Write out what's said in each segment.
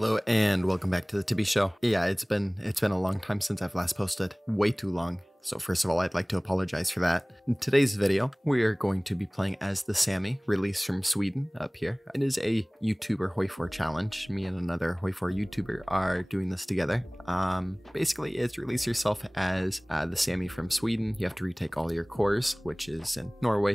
Hello and welcome back to the Tibby Show. Yeah, it's been it's been a long time since I've last posted. Way too long. So first of all, I'd like to apologize for that. In today's video, we are going to be playing as the Sami, released from Sweden up here. It is a YouTuber Hoi4 challenge. Me and another Hoi4 YouTuber are doing this together. Um, basically, it's release yourself as uh, the Sami from Sweden. You have to retake all your cores, which is in Norway,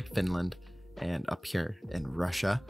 Finland, and up here in Russia.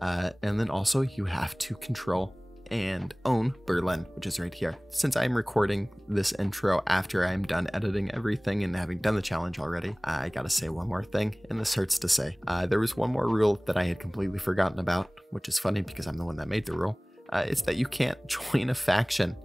Uh, and then also you have to control and own Berlin, which is right here. Since I'm recording this intro after I'm done editing everything and having done the challenge already, I gotta say one more thing, and this hurts to say. Uh, there was one more rule that I had completely forgotten about, which is funny because I'm the one that made the rule. Uh, it's that you can't join a faction.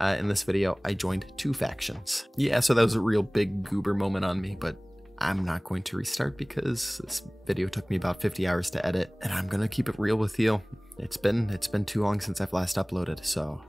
Uh, in this video, I joined two factions. Yeah, so that was a real big goober moment on me, but I'm not going to restart because this video took me about 50 hours to edit and I'm gonna keep it real with you. It's been it's been too long since I've last uploaded, so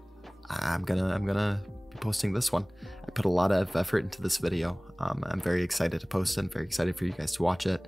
I'm gonna I'm gonna be posting this one. I put a lot of effort into this video. Um, I'm very excited to post it. I'm very excited for you guys to watch it.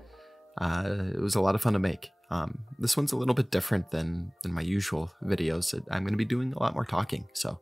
Uh, it was a lot of fun to make. Um, this one's a little bit different than than my usual videos. I'm to be doing a lot more talking, so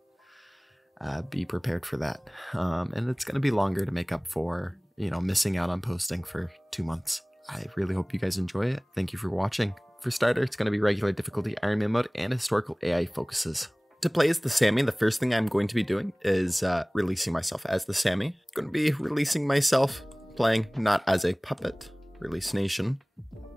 uh, be prepared for that. Um, and it's to be longer to make up for you know, missing out on posting for two months. I really hope you guys enjoy it. Thank you for watching. For starter, it's going to be regular difficulty Iron Man mode and historical AI focuses. To play as the Sami, the first thing I'm going to be doing is uh, releasing myself as the Sami. I'm going to be releasing myself playing not as a puppet. Release Nation.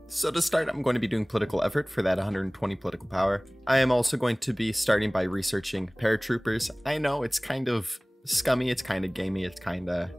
So to start, I'm going to be doing political effort for that 120 political power. I am also going to be starting by researching paratroopers. I know it's kind of scummy, it's kind of gamey, it's kind of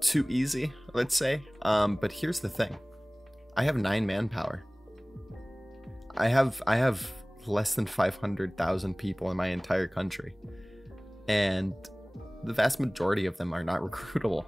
too easy, let's say. Um, but here's the thing. I have nine manpower. I have I have less than 500,000 people in my entire country. And the vast majority of them are not recruitable.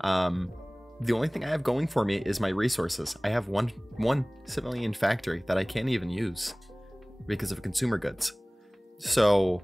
Um, the only thing I have going for me is my resources. I have one one civilian factory that I can't even use because of consumer goods. So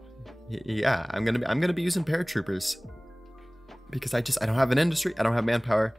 yeah, I'm gonna be I'm gonna be using paratroopers because I just I don't have an industry, I don't have manpower,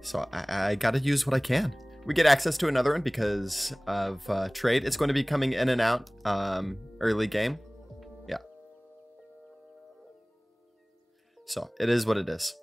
so I, I gotta use what I can. We get access to another one because of uh, trade. It's going to be coming in and out um, early game. Yeah. So it is what it is.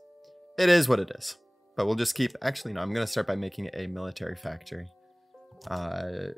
It is what it is. But we'll just keep. Actually, no. I'm going to start by making a military factory. Uh,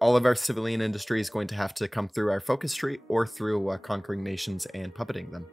all of our civilian industry is going to have to come through our focus tree or through uh, conquering nations and puppeting them.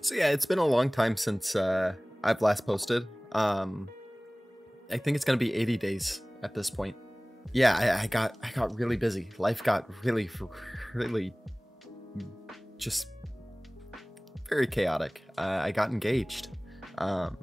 So yeah, it's been a long time since uh, I've last posted. Um, I think it's gonna be 80 days at this point. Yeah, I, I got I got really busy. Life got really, really, just very chaotic. Uh, I got engaged um,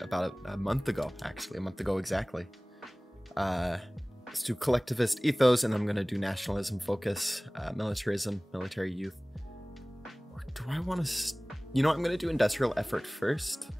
about a, a, month ago, actually, a month ago exactly. Uh, let's do collectivist ethos, and I'm gonna do nationalism focus, uh, militarism, military youth. Or do I want to? You know, I'm going to do industrial effort first.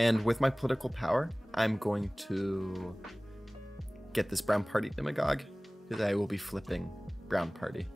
And with my political power, I'm going to get this Brown Party demagogue because I will be flipping Brown Party.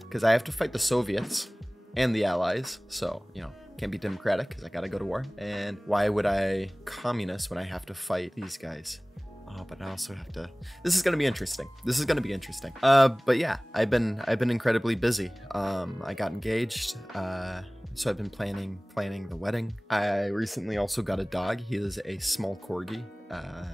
Because I have to fight the Soviets and the Allies. So, you know, can't be democratic because I got to go to war. And why would I communist when I have to fight these guys? Oh, but I also have to. This is gonna be interesting. This is gonna be interesting. Uh, but yeah, I've been I've been incredibly busy. Um, I got engaged. Uh, so I've been planning planning the wedding. I recently also got a dog. He is a small corgi, uh,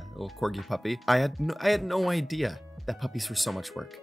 little corgi puppy. I had no, I had no idea that puppies were so much work.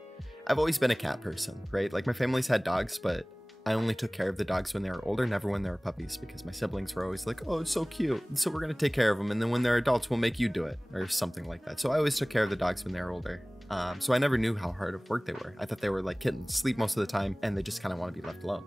I've always been a cat person, right? Like my family's had dogs, but I only took care of the dogs when they were older, never when they were puppies, because my siblings were always like, "Oh, it's so cute," so we're gonna take care of them, and then when they're adults, we'll make you do it, or something like that. So I always took care of the dogs when they were older. Um, so I never knew how hard of work they were. I thought they were like kittens, sleep most of the time, and they just kind of want to be left alone.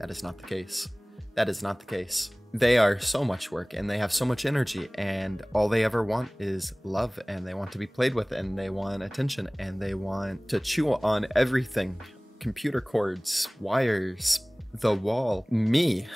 That is not the case. That is not the case. They are so much work and they have so much energy, and all they ever want is love, and they want to be played with, and they want attention, and they want to chew on everything computer cords, wires, the wall, me.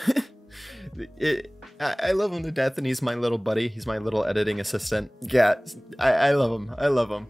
it, I, love him to death, and he's my little buddy. He's my little editing assistant. Yeah, I, I love him. I love him.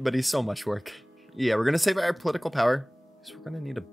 But he's so much work. Yeah, we're gonna save our political power. So we're gonna need a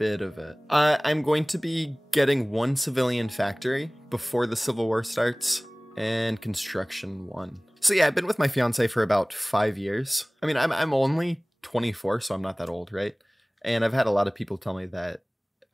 bit of it. Uh, I'm going to be getting one civilian factory before the Civil War starts and construction one. So yeah, I've been with my fiance for about five years. I mean, I'm, I'm only 24, so I'm not that old, right? And I've had a lot of people tell me that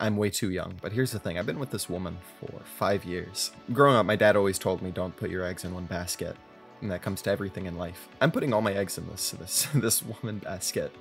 I'm way too young. But here's the thing I've been with this woman for five years. Growing up, my dad always told me don't put your eggs in one basket. And that comes to everything in life. I'm putting all my eggs in this this this woman basket.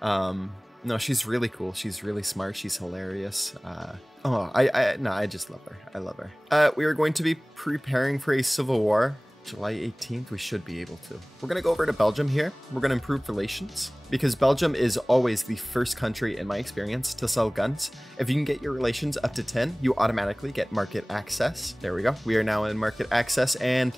Um, no, she's really cool. She's really smart. She's hilarious. Uh, oh, I, I, no, I just love her. I love her. Uh, we are going to be preparing for a civil war. July 18th, we should be able to. We're going to go over to Belgium here. We're going to improve relations because Belgium is always the first country in my experience to sell guns. If you can get your relations up to 10, you automatically get market access. There we go. We are now in market access and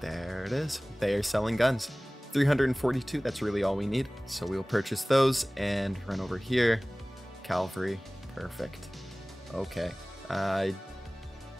there it is. They are selling guns. 342, that's really all we need. So we'll purchase those and run over here. Cavalry, perfect. Okay, I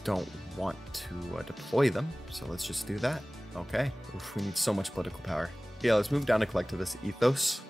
don't want to uh, deploy them, so let's just do that. Okay, Oof, we need so much political power. Yeah, let's move down to collectivist ethos.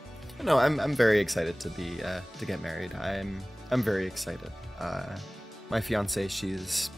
No, I'm, I'm very excited to be uh, to get married. I'm I'm very excited. Uh, my fiance, she's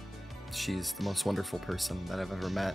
she's the most wonderful person that I've ever met.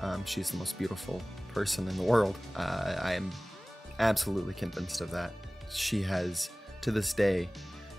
Um, she's the most beautiful person in the world. Uh, I am absolutely convinced of that. She has, to this day,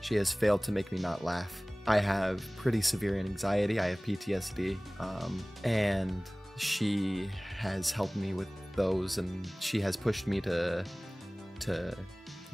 she has failed to make me not laugh. I have pretty severe anxiety. I have PTSD, um, and she has helped me with those, and she has pushed me to to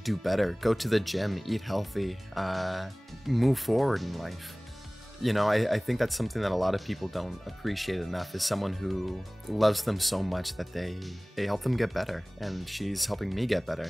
do better, go to the gym, eat healthy, uh, move forward in life you know I, I think that's something that a lot of people don't appreciate enough is someone who loves them so much that they they help them get better and she's helping me get better.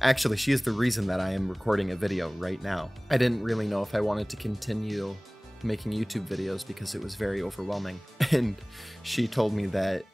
Actually she is the reason that i am recording a video right now. I didn't really know if i wanted to continue making youtube videos because it was very overwhelming. And she told me that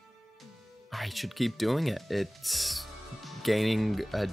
i should keep doing it. It's gaining a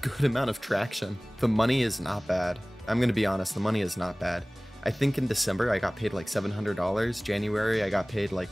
good amount of traction. The money is not bad. I'm gonna be honest the money is not bad I think in December I got paid like $700. January I got paid like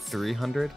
300.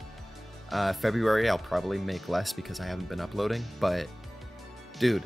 Uh, February I'll probably make less because I haven't been uploading. But dude,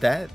that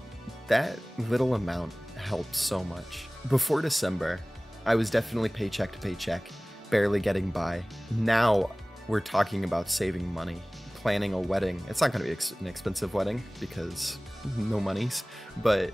that little amount helped so much. Before December, I was definitely paycheck to paycheck, barely getting by. Now we're talking about saving money, planning a wedding. It's not going to be an expensive wedding because no monies, but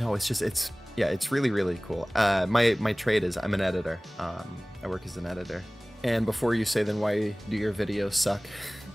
no, it's just it's yeah, it's really really cool. Uh, my my trade is I'm an editor. Um, I work as an editor. And before you say, then why do your videos suck?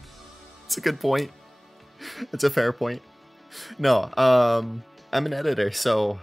it's a good point. It's a fair point. No, um, I'm an editor, so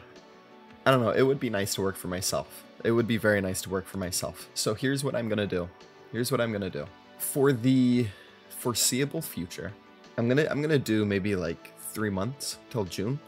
I don't know. It would be nice to work for myself. It would be very nice to work for myself. So here's what I'm gonna do. Here's what I'm gonna do for the foreseeable future. I'm gonna I'm gonna do maybe like three months till June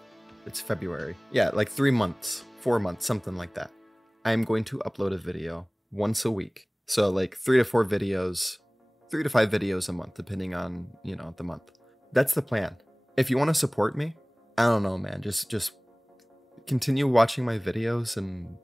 it's February. Yeah, like three months, four months, something like that. I'm going to upload a video once a week. So like three to four videos, three to five videos a month, depending on, you know, the month. That's the plan. If you want to support me, I don't know, man. Just just continue watching my videos and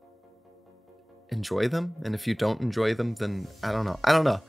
enjoy them. And if you don't enjoy them, then I don't know. I don't know.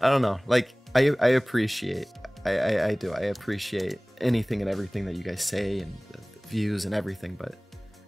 I don't know. Like I I appreciate I, I, I do. I appreciate anything and everything that you guys say and views and everything, but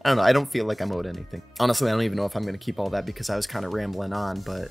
I don't know. I don't feel like I'm owed anything. Honestly, I don't even know if I'm going to keep all that because I was kind of rambling on, but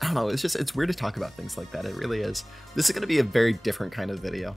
I don't know. It's just, it's weird to talk about things like that. It really is. This is going to be a very different kind of video.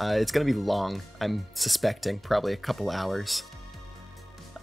Uh, it's going to be long. I'm suspecting probably a couple hours.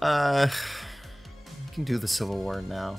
Uh, we can do the Civil War now.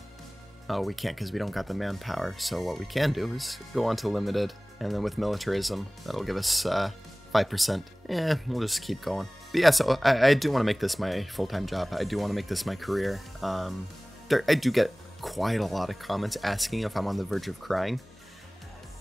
Oh, we can't because we don't got the manpower. So what we can do is go on to limited, and then with militarism, that'll give us uh, 5%. Yeah, we'll just keep going but yeah, so I, I do want to make this my full time job. I do want to make this my career. Um, there, I do get quite a lot of comments asking if I'm on the verge of crying.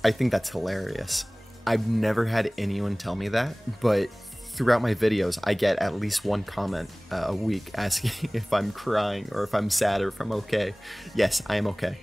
I think that's hilarious. I've never had anyone tell me that, but throughout my videos, I get at least one comment uh, a week asking if I'm crying or if I'm sad or if I'm okay. Yes, I am okay.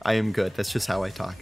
I am good. That's just how I talk.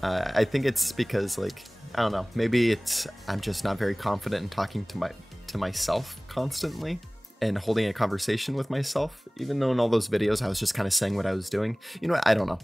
Uh, I think it's because, like, I don't know, maybe it's I'm just not very confident in talking to my to myself constantly and holding a conversation with myself, even though in all those videos I was just kind of saying what I was doing. You know what? I don't know.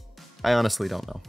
I honestly don't know.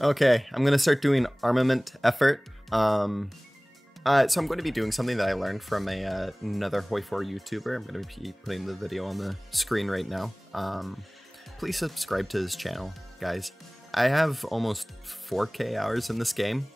Okay, I'm gonna start doing armament effort. Um, uh, so I'm going to be doing something that I learned from a uh, another Hoi 4 YouTuber. I'm going to be putting the video on the screen right now. Um, please subscribe to his channel, guys. I have almost 4k hours in this game.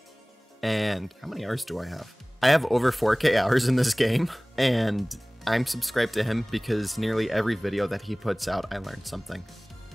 And how many hours do I have? I have over 4k hours in this game, and I'm subscribed to him because nearly every video that he puts out, I learned something.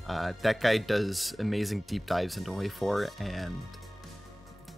Uh, that guy does amazing deep dives into Hoi 4 and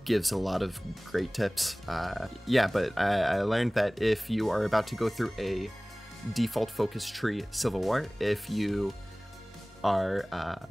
gives a lot of great tips. Uh, yeah, but I, I learned that if you are about to go through a default focus tree Civil War, if you are um,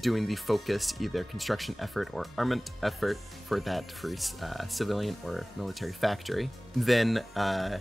doing the focus either construction effort or armament effort for that for uh, civilian or military factory, then uh,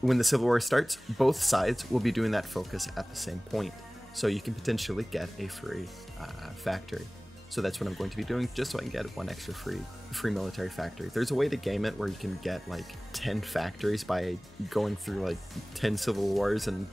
when the Civil War starts, both sides will be doing that focus at the same point. So you can potentially get a free uh, factory. So that's what I'm going to be doing, just so I can get one extra free free military factory. There's a way to game it where you can get like 10 factories by going through like 10 civil wars in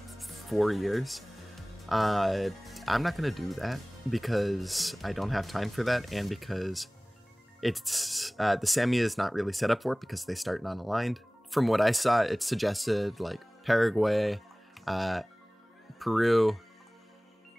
four years. Uh, I'm not gonna do that because I don't have time for that, and because it's uh, the Sami is not really set up for it because they start non-aligned. From what I saw, it suggested like Paraguay, uh, Peru,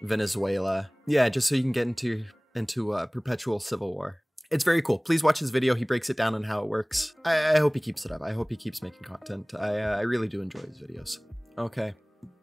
Venezuela. Yeah, just so you can get into into a perpetual civil war. It's very cool. Please watch his video. He breaks it down on how it works. I, I hope he keeps it up. I hope he keeps making content. I, uh, I really do enjoy his videos. Okay,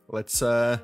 let's uh,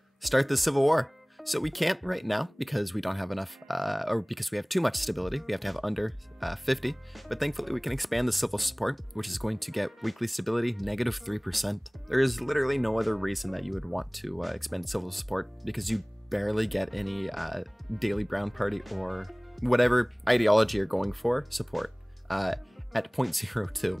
start the civil war. So we can't right now because we don't have enough, uh, or because we have too much stability. We have to have under uh, 50, but thankfully we can expand the civil support, which is going to get weekly stability negative 3%. There is literally no other reason that you would want to uh, expand civil support because you barely get any uh, daily brown party or whatever ideology you're going for support uh, at 0.02.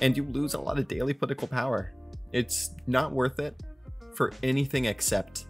And you lose a lot of daily political power. It's not worth it for anything except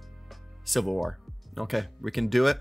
civil war. Okay, we can do it.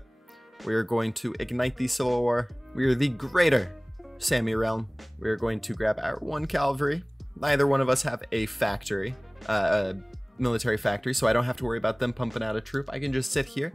We are going to ignite the civil war. We are the greater Sami realm. We are going to grab our one cavalry. Neither one of us have a factory, uh, a military factory, so I don't have to worry about them pumping out a troop. I can just sit here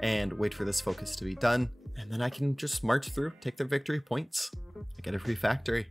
and wait for this focus to be done. And then I can just march through, take their victory points. I get a free factory.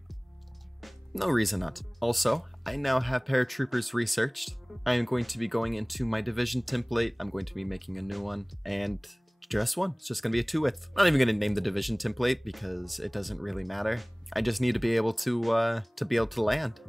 No reason not. Also, I now have paratroopers researched. I am going to be going into my division template. I'm going to be making a new one and just one. It's just going to be a two width. I'm not even going to name the division template because it doesn't really matter. I just need to be able to uh, to be able to land.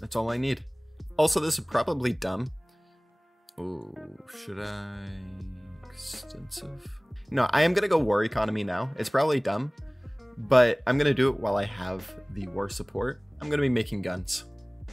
That's all I need. Also, this is probably dumb. Oh, should I extensive? No, I am gonna go war economy now. It's probably dumb, but I'm gonna do it while I have the war support. I'm gonna be making guns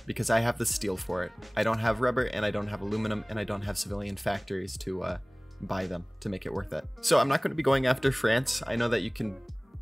because I have the steel for it. I don't have rubber and I don't have aluminum and I don't have civilian factories to uh, buy them to make it worth it. So I'm not going to be going after France. I know that you can,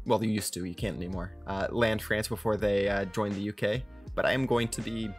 well, you used to, you can't anymore, uh, land France before they uh, join the UK, but I am going to be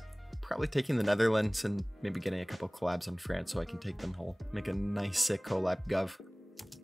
probably taking the Netherlands and maybe getting a couple collabs on France so I can take them whole. Make a nice sick collab gov.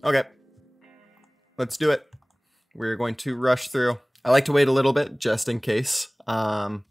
Okay, let's do it. We're going to rush through. I like to wait a little bit just in case. Um,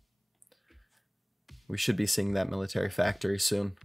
we should be seeing that military factory soon.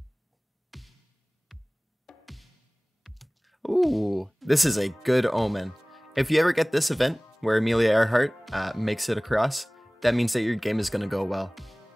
Ooh, this is a good omen. If you ever get this event where Amelia Earhart uh, makes it across, that means that your game is going to go well.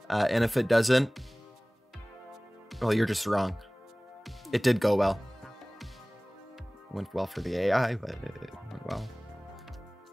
Uh, and if it doesn't, well, you're just wrong. It did go well. Went well for the AI, but it went well.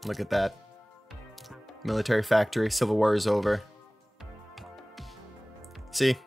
Look at that. Military factory, civil war is over. See,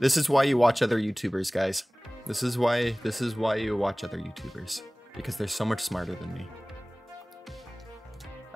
this is why you watch other YouTubers, guys. This is why this is why you watch other YouTubers because they're so much smarter than me.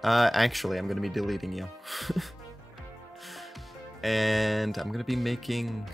Uh, actually, I'm gonna be deleting you. and I'm gonna be making.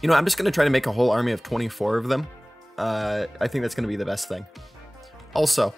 You know, I'm just gonna try to make a whole army of 24 of them. Uh, I think that's gonna be the best thing. Also,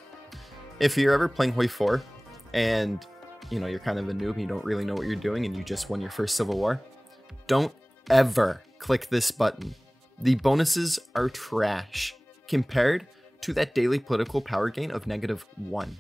if you're ever playing Hoi 4 and you know you're kind of a noob and you don't really know what you're doing and you just won your first Civil War, don't ever click this button. The bonuses are trash compared to that daily political power gain of negative one.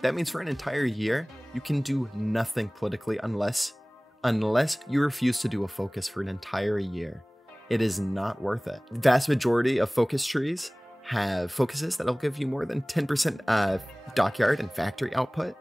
That means for an entire year, you can do nothing politically unless unless you refuse to do a focus for an entire year. It is not worth it. Vast majority of focus trees have focuses that'll give you more than 10% uh, dockyard and factory output.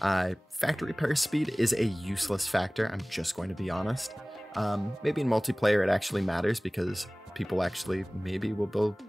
Uh, factory repair speed is a useless factor, I'm just going to be honest. Um, maybe in multiplayer it actually matters because people actually maybe will build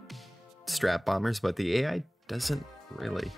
strat bombers, but the AI doesn't really.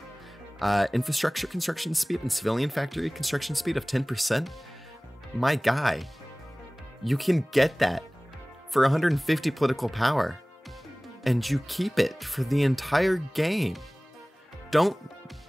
Uh, infrastructure construction speed and civilian factory construction speed of 10%. my guy, you can get that for 150 political power and you keep it for the entire game. Don't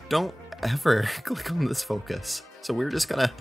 don't ever click on this focus. So we're just gonna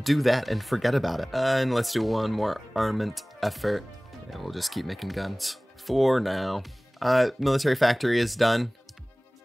do that and forget about it. Uh, and let's do one more armament effort. And we'll just keep making guns for now. Uh, military factory is done.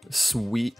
Sweet.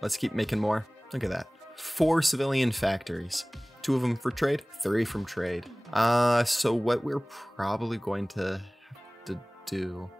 Let's keep making more. Look at that. Four civilian factories. Two of them for trade, three from trade. Uh, so what we're probably going to have to do...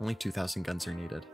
Only 2,000 guns are needed.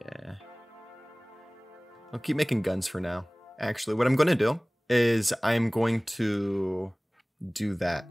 Yeah. I'll keep making guns for now. Actually, what I'm going to do is I'm going to do that.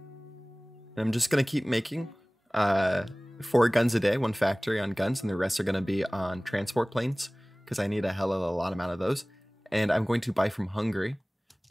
And I'm just going to keep making uh, four guns a day, one factory on guns, and the rest are going to be on transport planes because I need a hell of a lot amount of those. And I'm going to buy from Hungary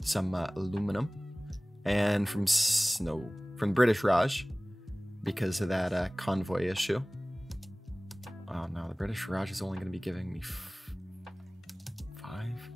some uh, aluminum and from Snow from British Raj because of that uh, convoy issue. Oh no, the British Raj is only going to be giving me five.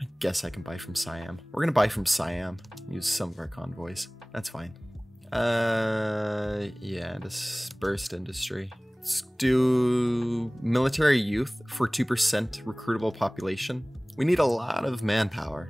I guess I can buy from Siam. We're to buy from Siam. Use some of our convoys. That's fine. Uh, yeah, dispersed industry. Let's do military youth for 2% recruitable population. We need a lot of manpower.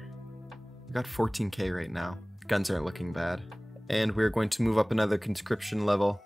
We got 14k right now. Guns aren't looking bad. And we're going to move up another conscription level.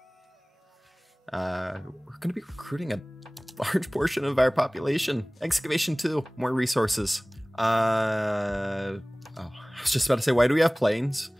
Uh, we're going to be recruiting a large portion of our population. Excavation 2, more resources. Uh, oh, I was just about to say, why do we have planes?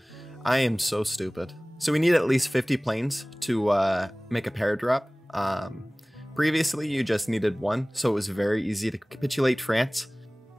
I am so stupid. So we need at least 50 planes to uh, make a paradrop. Um, previously, you just needed one, so it was very easy to capitulate France.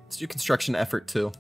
Let's do construction effort 2.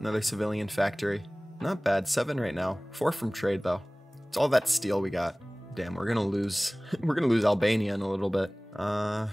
Another civilian factory. Not bad, seven right now. Four from trade though. It's all that steel we got. Damn, we're gonna lose. we're gonna lose Albania in a little bit. Uh,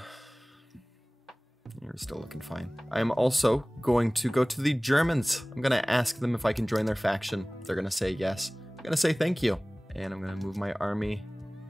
you're still looking fine. I am also going to go to the Germans. I'm gonna ask them if I can join their faction. They're gonna say yes. I'm gonna say thank you. And I'm gonna move my army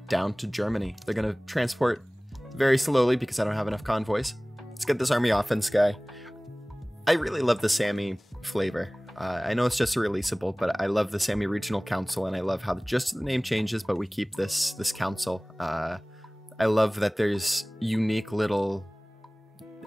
down to Germany. They're gonna transport very slowly because I don't have enough convoys. Let's get this army offense guy. I really love the Sami flavor. Uh, I know it's just a releasable, but I love the Sami Regional Council, and I love how just the name changes, but we keep this this council. Uh, I love that there's unique little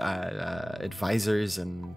uh, uh, advisors and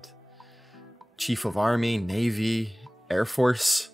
chief of army, navy, air force.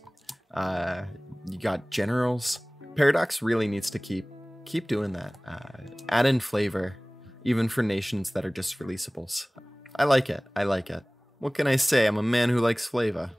Uh, you got generals. Paradox really needs to keep keep doing that. Uh, add in flavor, even for nations that are just releasables. I like it. I like it. What can I say? I'm a man who likes flavor.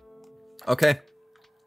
Okay.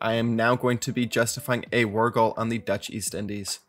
I am now going to be justifying a war goal on the Dutch East Indies.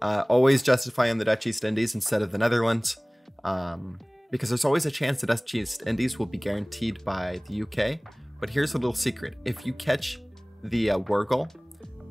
Uh, always justify on the Dutch East Indies instead of the Netherlands. Um, because there's always a chance Dutch East Indies will be guaranteed by the UK. But here's a little secret. If you catch the uh, goal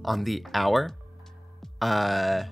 on the hour, uh,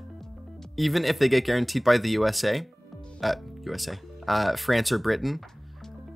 even if they get guaranteed by the USA, uh, USA, uh, France or Britain,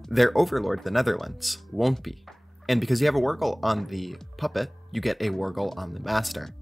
their overlord, the Netherlands, won't be. And because you have a goal on the puppet, you get a goal on the master.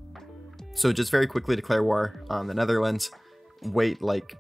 So just very quickly declare war on the Netherlands. Wait like,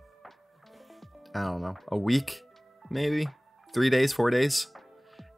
I don't know, a week, maybe? Three days, four days?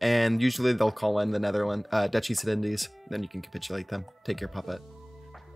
And usually they'll call in the Netherlands, uh, Dutch East Indies. Then you can capitulate them. Take your puppet.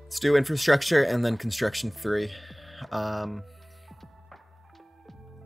Let's do infrastructure and then construction three. Um,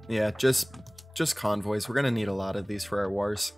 yeah, just just convoys. We're gonna need a lot of these for our wars.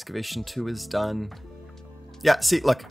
Excavation 2 is done. Yeah, see, look.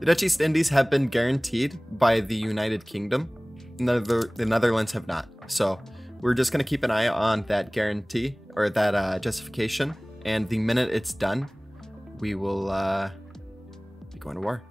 The Dutch East Indies have been guaranteed by the United Kingdom. The Netherlands have not. So we're just going to keep an eye on that guarantee or that uh, justification. And the minute it's done, we will uh, be going to war.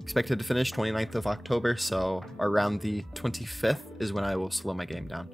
Expected to finish 29th of October, so around the 25th is when I will slow my game down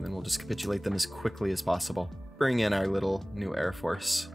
and then we'll just capitulate them as quickly as possible. Bring in our little new Air Force.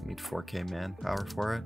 We need 4k manpower for it.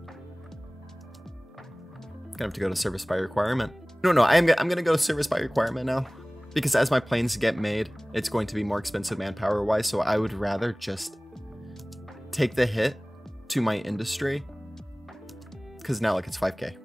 Gonna have to go to service by requirement. No, no, I'm, I'm gonna go to service by requirement now. Because as my planes get made, it's going to be more expensive manpower-wise, so I would rather just take the hit to my industry. Because now, like, it's 5k.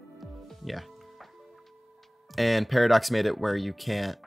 Yeah. And Paradox made it where you can't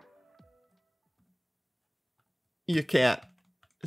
you can't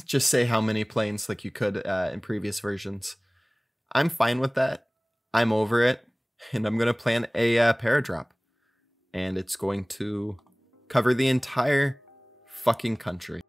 just say how many planes like you could uh, in previous versions. I'm fine with that. I'm over it. And I'm going to plan a uh, paradrop. And it's going to cover the entire fucking country.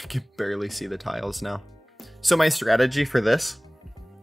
I can barely see the tiles now. So my strategy for this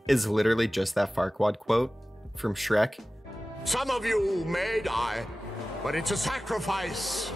is literally just that Farquaad quote from Shrek. Some of you may die, but it's a sacrifice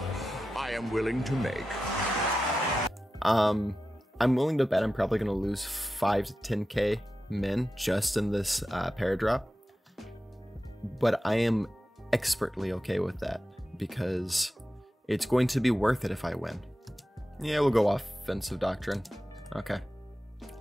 I am willing to make. Um, I'm willing to bet I'm probably going to lose 5 to 10k min just in this uh, paradrop. But I am expertly okay with that because it's going to be worth it if I win. Yeah, we'll go offensive doctrine. Okay.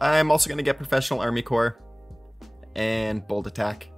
I'm also going to get Professional Army Corps and Bold Attack.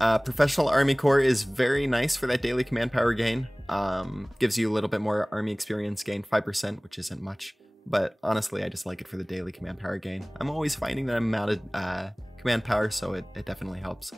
Uh, Professional Army Corps is very nice for that daily command power gain. Um, gives you a little bit more army experience gain, 5%, which isn't much. But honestly, I just like it for the daily command power gain. I'm always finding that I'm mounted uh, command power, so it, it definitely helps.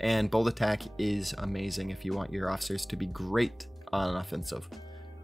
And Bold Attack is amazing if you want your officers to be great on offensive.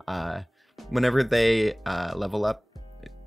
Uh, whenever they uh, level up,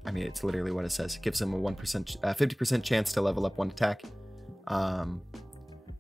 I mean, it's literally what it says. It gives them a 1%, uh, 50% chance to level up one attack. Um,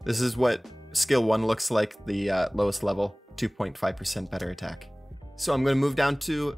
this is what skill 1 looks like, the uh, lowest level, 2.5% better attack. So I'm going to move down to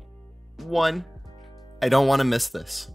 1. I don't want to miss this.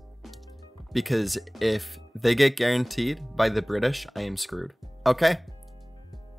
Because if they get guaranteed by the British, I am screwed. Okay?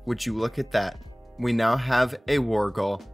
Would you look at that? We now have a war goal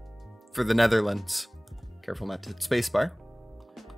for the Netherlands. Careful not to hit spacebar.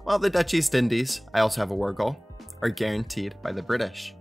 While the Dutch East Indies, I also have a war goal, are guaranteed by the British.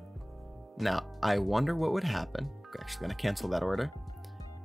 Now, I wonder what would happen. I'm actually going to cancel that order.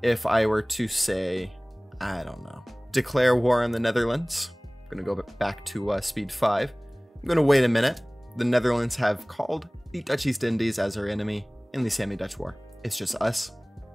If I were to say, I don't know, declare war on the Netherlands. To go back to uh, speed 5. I'm to wait a minute. The Netherlands have called the Dutch East Indies as our enemy in the Sami-Dutch War. It's just us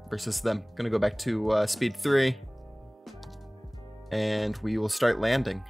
versus them. To go back to uh, speed 3. And we will start landing.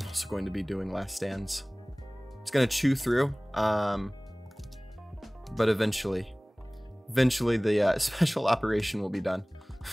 I'm also going to be doing last stands. It's to chew through. Um, but eventually, eventually the uh, special operation will be done.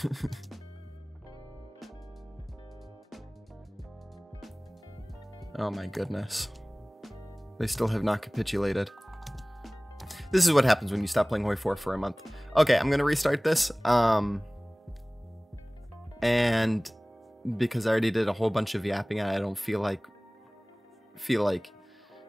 oh my goodness. They still have not capitulated. This is what happens when you stop playing Hoi 4 for a month. Okay, I'm going to restart this. Um, and because I already did a whole bunch of yapping and I don't feel like feel like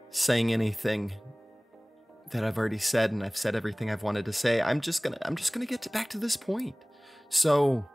saying anything that I've already said and I've said everything I've wanted to say. I'm just gonna I'm just gonna get to back to this point. So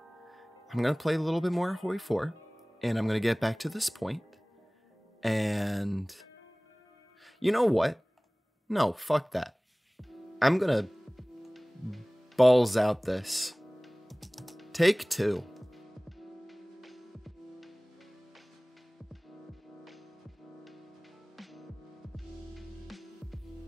I'm gonna play a little bit more Hoi 4 and I'm gonna get back to this point. And you know what? No, fuck that. I'm gonna balls out this. Take two.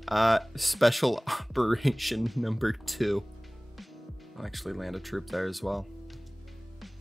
Uh, special operation number two. I'll actually land a troop there as well.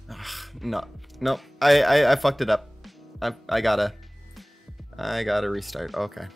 Ugh, no, no, I, I, I fucked it up. I, I gotta, I gotta restart. Okay.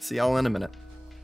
See y'all in a minute.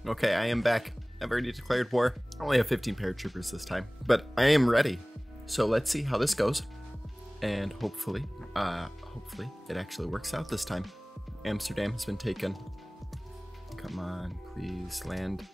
Okay, I am back. I've already declared war. I only have 15 paratroopers this time, but I am ready. So let's see how this goes. And hopefully, uh, hopefully it actually works out this time. Amsterdam has been taken. Come on, please land.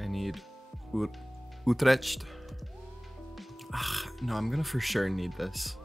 I need Ut Utrecht. Ugh, no, I'm gonna for sure need this.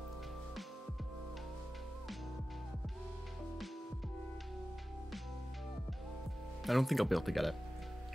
I don't think I'll be able to get it.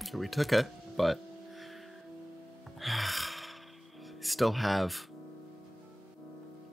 Okay, we took it, but still have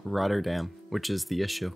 Rotterdam, which is the issue.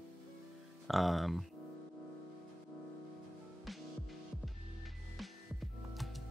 Um,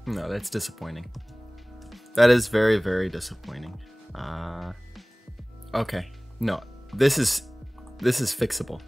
No, that's disappointing. That is very, very disappointing. Uh, okay. No, this is this is fixable.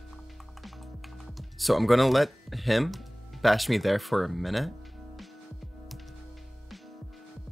So I'm gonna let him bash me there for a minute.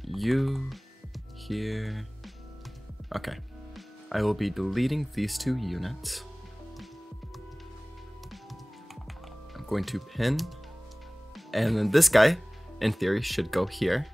You here. Okay. I will be deleting these two units. I'm going to pin. And then this guy in theory, should go here.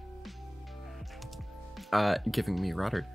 Uh, giving me Rotterdam.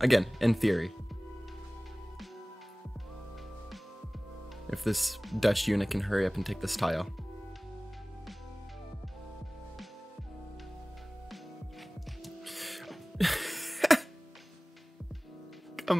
Again, in theory. If this Dutch unit can hurry up and take this tile.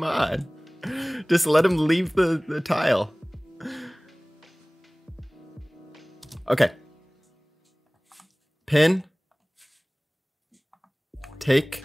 Come on. Just let him leave the, the tile. Okay. Pin. Take.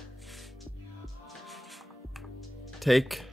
Take.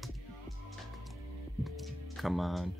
Come on.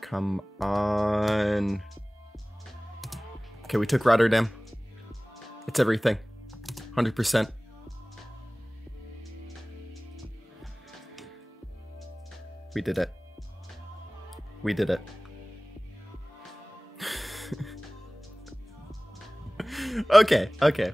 Come on. Okay, we took Rotterdam. It's everything. 100%. We did it. We did it. okay, okay.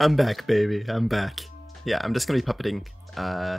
I'm back, baby. I'm back. Yeah, I'm just gonna be puppeting uh,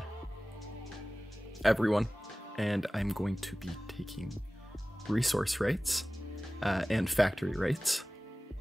everyone, and I'm going to be taking resource rights uh, and factory rights.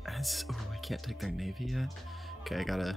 As oh, I can't take their navy yet. Okay, I gotta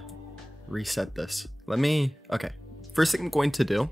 reset this. Let me. Okay, first thing I'm going to do.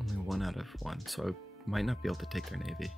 Only one out of one, so I might not be able to take their navy.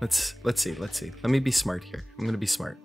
Let's let's see, let's see. Let me be smart here. I'm gonna be smart.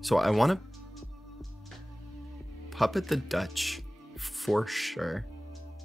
So I want to puppet the Dutch for sure.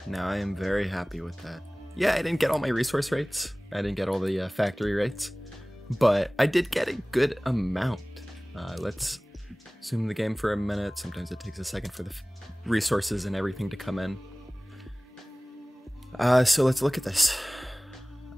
Now I am very happy with that. Yeah, I didn't get all my resource rights. I didn't get all the uh, factory rights, but I did get a good amount. Uh, let's zoom the game for a minute. Sometimes it takes a second for the resources and everything to come in. Uh, so let's look at this.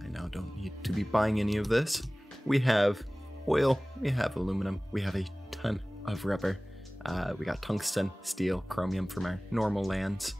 I now don't need to be buying any of this. We have oil, we have aluminum, we have a ton of rubber. Uh, we got tungsten, steel, chromium from our normal lands.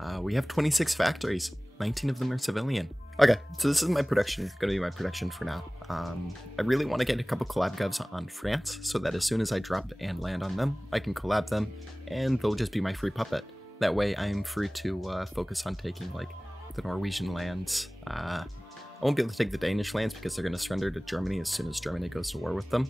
Uh, we have 26 factories, 19 of them are civilian. Okay, so this is my production, It's gonna be my production for now. Um, I really want to get a couple collab govs on France, so that as soon as I drop and land on them, I can collab them, and they'll just be my free puppet. That way I'm free to uh, focus on taking like the Norwegian lands, uh, I won't be able to take the Danish lands because they're going to surrender to Germany as soon as Germany goes to war with them.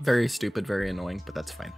Very stupid, very annoying, but that's fine.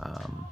Um,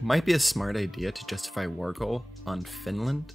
might be a smart idea to justify war goal on Finland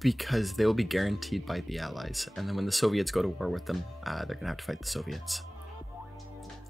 because they will be guaranteed by the Allies. And then when the Soviets go to war with them, uh, they're going to have to fight the Soviets.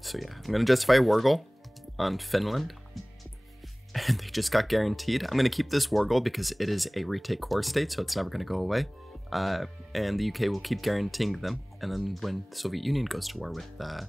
So yeah, I'm going to justify war goal on Finland. And they just got guaranteed. I'm going to keep this war goal because it is a retake core state, so it's never going to go away uh, and the UK will keep guaranteeing them. And then when the Soviet Union goes to war with uh,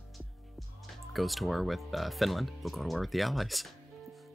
goes to war with uh, Finland, they'll go to war with the Allies.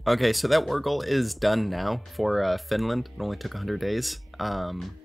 Okay, so that war goal is done now for uh, Finland. It only took 100 days. Um,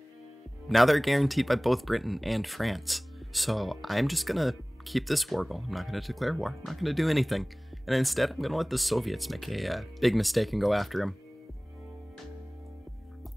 now they're guaranteed by both Britain and France. So I'm just gonna keep this war goal. I'm not gonna declare war. I'm not gonna do anything. And instead, I'm gonna let the Soviets make a uh, big mistake and go after him.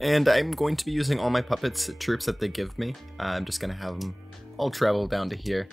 And I'm going to be using all my puppets troops that they give me. Uh, I'm just going to have them all travel down to here.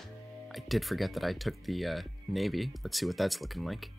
I did forget that I took the uh, Navy. Let's see what that's looking like.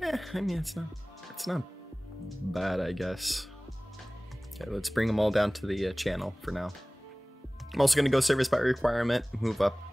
Eh, I mean, it's not, it's not bad, I guess. Okay, let's bring them all down to the uh, channel for now. I'm also going to go service by requirement, move up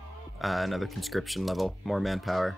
uh, another conscription level, more manpower.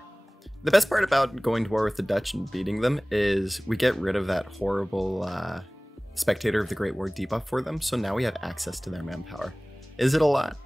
The best part about going to war with the Dutch and beating them is we get rid of that horrible uh, Spectator of the Great War debuff for them, so now we have access to their manpower. Is it a lot?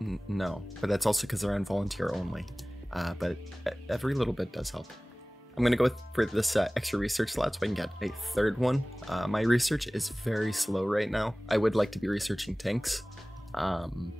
N no, but that's also because they're on volunteer only. Uh, but every little bit does help. I'm going to go with, for this uh, extra research slot so I can get a third one. Uh, my research is very slow right now. I would like to be researching tanks, um,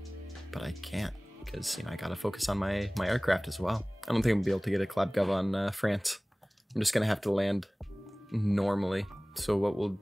but I can't because you know I gotta focus on my my aircraft as well. I don't think I'm gonna be able to get a collab gov on uh, France. I'm just gonna have to land normally. So what we'll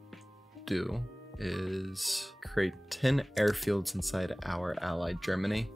do is create 10 airfields inside our allied Germany,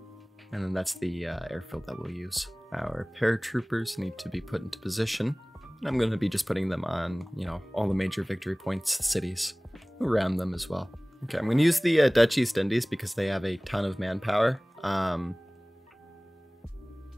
and then that's the uh, airfield that we'll use. Our paratroopers need to be put into position. And I'm going to be just putting them on, you know, all the major victory points, cities around them as well. Okay, I'm going to use the uh, Dutch East Indies because they have a ton of manpower. Um,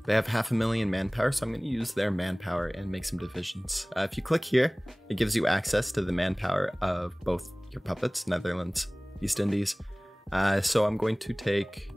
they have half a million manpower, so I'm going to use their manpower and make some divisions. Uh, if you click here, it gives you access to the manpower of both your puppets, Netherlands, East Indies. Uh, so I'm going to take...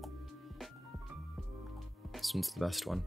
This one's the best one.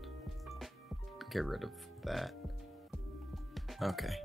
Get rid of that. Okay.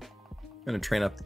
I'm going to train up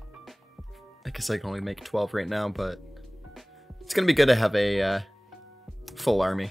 I guess I can only make 12 right now, but it's gonna be good to have a uh, full army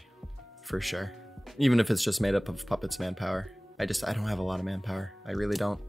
for sure. Even if it's just made up of puppets manpower. I just I don't have a lot of manpower. I really don't.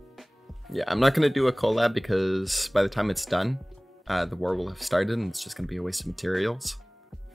Yeah, I'm not gonna do a collab because by the time it's done, uh, the war will have started and it's just gonna be a waste of materials.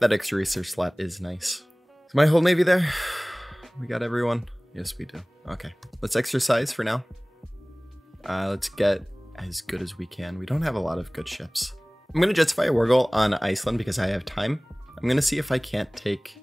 That extra research slot is nice. Is my whole navy there? We got everyone? Yes, we do. Okay, let's exercise for now. Uh, let's get as good as we can. We don't have a lot of good ships. I'm gonna justify a war goal on Iceland because I have time. I'm gonna see if I can't take...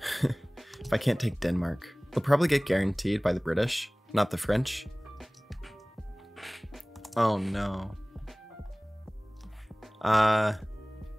if I can't take Denmark. They'll probably get guaranteed by the British, not the French. Oh no. Uh,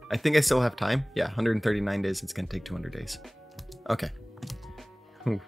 I think I still have time. Yeah, 139 days. It's gonna take 200 days. Okay.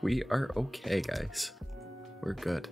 We are okay, guys. We're good.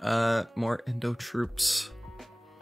Uh, more Indo troops.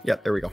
Yeah, there we go.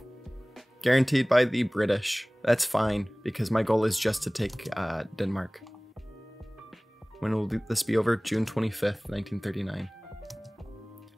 Guaranteed by the British. That's fine, because my goal is just to take uh, Denmark. When will this be over? June 25th, 1939.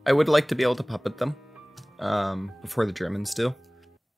I would like to be able to puppet them um, before the Germans do.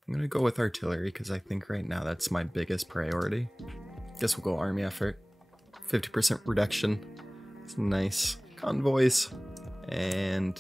I'm gonna go with artillery because I think right now that's my biggest priority. Guess we'll go army effort. 50% reduction. It's nice. Convoys. And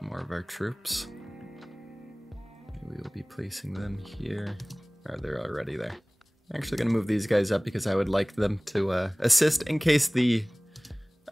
more of our troops. We will be placing them here. Or oh, they're already there. I'm actually gonna move these guys up because I would like them to uh, assist in case the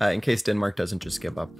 uh, in case Denmark doesn't just give up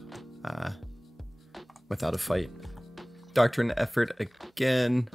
uh, without a fight. Doctrine effort again.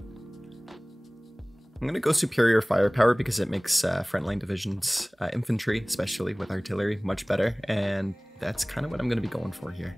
I'm gonna go superior firepower because it makes uh, frontline divisions, uh, infantry, especially with artillery, much better, and that's kind of what I'm gonna be going for here.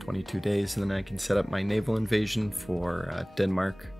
22 days, and then I can set up my naval invasion for uh, Denmark.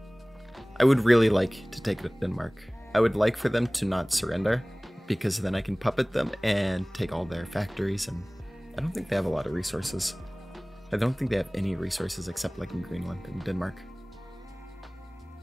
I would really like to take Denmark. I would like for them to not surrender, because then I can puppet them and take all their factories, and I don't think they have a lot of resources. I don't think they have any resources except like in Greenland and Denmark.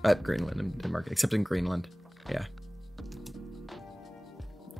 At Greenland and Denmark, except in Greenland. Yeah.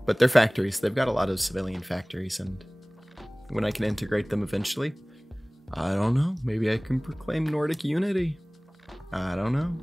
But they're factories. They've got a lot of civilian factories, and when I can integrate them eventually, I don't know. Maybe I can proclaim Nordic unity. I don't know.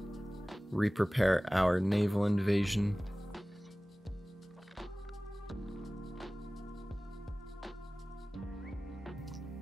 Re-prepare our naval invasion.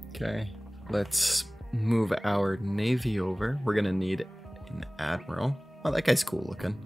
Okay, let's move our navy over. We're gonna need an admiral. Oh, that guy's cool looking.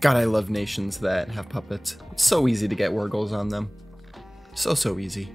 God, I love nations that have puppets. It's so easy to get war goals on them. So, so easy.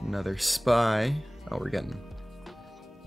Another spy. Oh, we're getting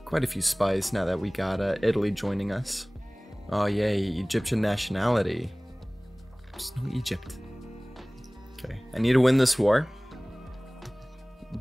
quite a few spies now that we got uh, Italy joining us. Oh, yay, Egyptian nationality. There's no Egypt. Okay, I need to win this war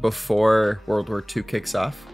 before World War II kicks off.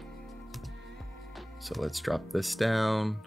So let's drop this down.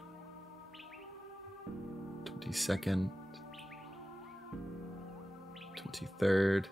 22nd. 23rd.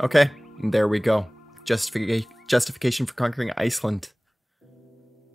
Okay, there we go. Justific justification for conquering Iceland.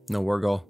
No war goal.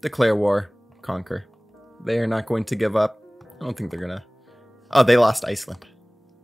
Declare war. Conquer. They are not going to give up. I don't think they're gonna. Oh, they lost Iceland.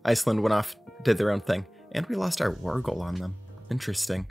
Iceland went off, did their own thing. And we lost our war goal on them. Interesting.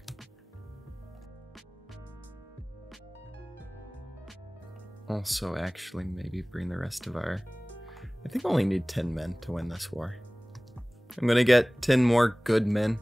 Also, actually, maybe bring the rest of our... I think I only need 10 men to win this war. I'm to get 10 more good men.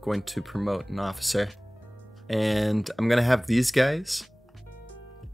Going to promote an officer. And I'm to have these guys.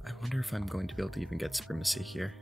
I wonder if I'm going to be able to even get supremacy here.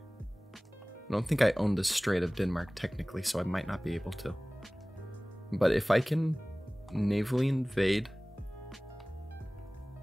I don't think I own the Strait of Denmark technically, so I might not be able to. But if I can navally invade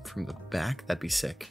from the back, that'd be sick.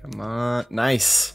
Come on. Nice.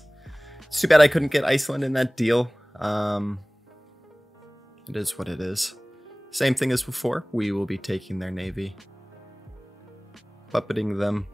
It's too bad I couldn't get Iceland in that deal. Um, it is what it is. Same thing as before. We will be taking their navy. Puppeting them.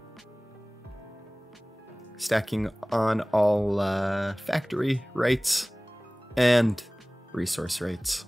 Stacking on all uh, factory rights and resource rights.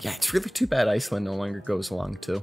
Yeah, it's really too bad Iceland no longer goes along too.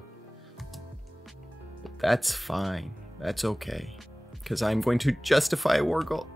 But that's fine. That's okay. Because I'm going to justify a war goal.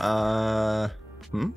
Uh, hmm?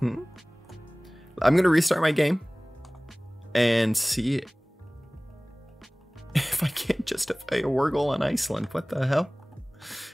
Hmm? I'm going to restart my game and see if I can't justify a war goal on Iceland. What the hell?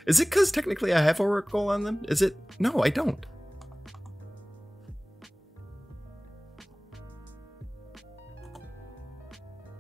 Is it because technically I have a war goal on them? Is it? No, I don't.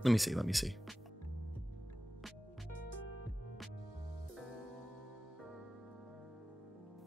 Let me see, let me see.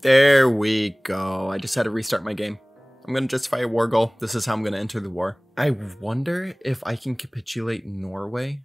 There we go. I just had to restart my game. I'm going to justify a war goal. This is how I'm going to enter the war. I wonder if I can capitulate Norway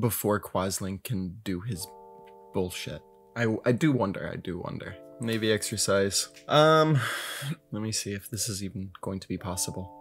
before Quisling can do his bullshit. I, I do wonder. I do wonder. Navy exercise. Um, let me see if this is even going to be possible.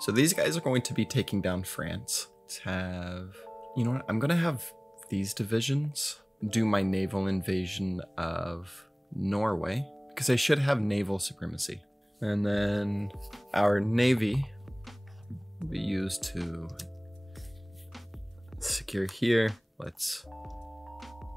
So these guys are going to be taking down France. Let's have, you know what? I'm going to have these divisions do my naval invasion of Norway because I should have naval supremacy. And then our navy will be used to secure here. Let's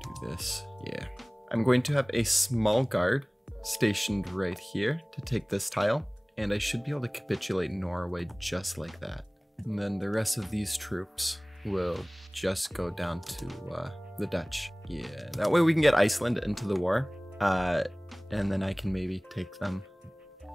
do this. Yeah. I'm going to have a small guard stationed right here to take this tile. And I should be able to capitulate Norway just like that. And then the rest of these troops will just go down to uh, the Dutch. Yeah, that way we can get Iceland into the war. Uh, and then I can maybe take them.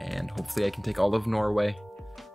And hopefully I can take all of Norway.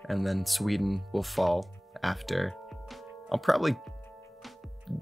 And then Sweden will fall after. I'll probably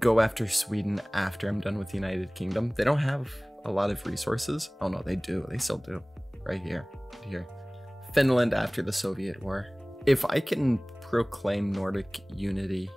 go after Sweden after I'm done with the United Kingdom. They don't have a lot of resources. Oh no, they do. They still do. Right here. Here. Finland after the Soviet War. If I can proclaim Nordic unity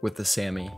with the Sami,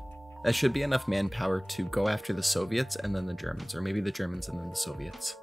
that should be enough manpower to go after the Soviets and then the Germans, or maybe the Germans and then the Soviets.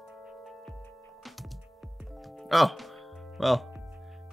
Oh, well,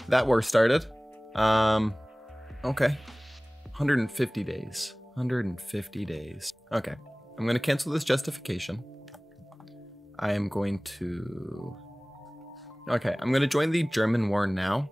that war started. Um, okay. 150 days. 150 days. Okay. I'm going to cancel this justification. I am going to... Okay, I'm going to join the German war now.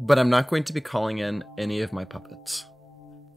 But I'm not going to be calling in any of my puppets.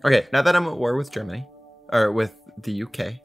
Okay, now that I'm at war with Germany, or with the UK,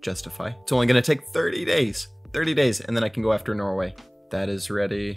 justify. It's only going to take 30 days. 30 days, and then I can go after Norway. That is ready.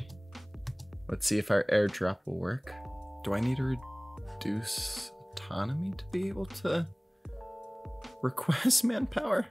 Let's see if our airdrop will work. Do I need to reduce autonomy to be able to request manpower?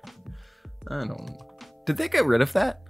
I don't... Did they get rid of that?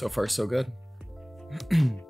So far, so good.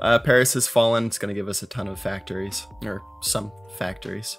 uh, Paris has fallen. It's going to give us a ton of factories, or some factories.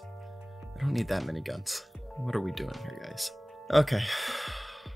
I don't need that many guns. What are we doing here, guys? Okay.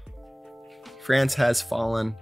France has fallen.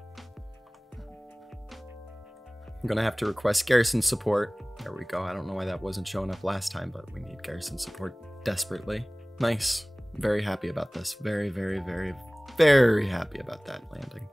I'm gonna have to request garrison support. There we go. I don't know why that wasn't showing up last time, but we need garrison support desperately. Nice. Very happy about this. Very, very, very, very happy about that landing.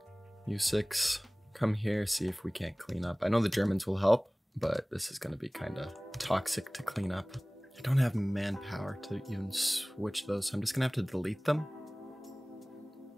U6, come here, see if we can't clean up. I know the Germans will help, but this is gonna be kind of toxic to clean up. I don't have manpower to even switch those, so I'm just gonna have to delete them.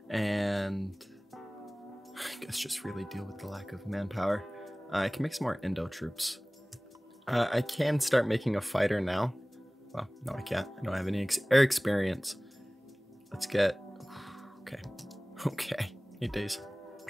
And I guess just really deal with the lack of manpower. Uh, I can make some more Indo troops. Uh, I can start making a fighter now. Well, no, I can't. I don't have any ex air experience. Let's get... Okay. Okay. Eight days.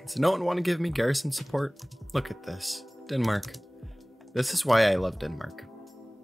Does no one want to give me garrison support? Look at this. Denmark. This is why I love Denmark.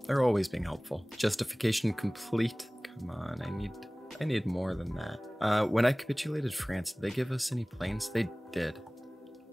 They're always being helpful. Justification complete. Come on, I need I need more than that. Uh, when I capitulated France, did they give us any planes? They did.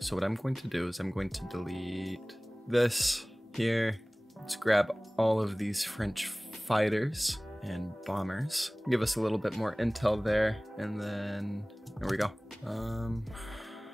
So what I'm going to do is I'm going to delete this here. Let's grab all of these French fighters and bombers. Give us a little bit more intel there. And then there we go. Um,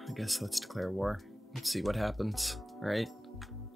I guess let's declare war. Let's see what happens, right?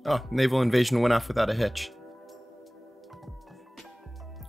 Oh, naval invasion went off without a hitch.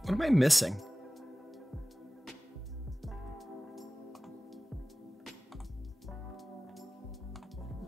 What am I missing?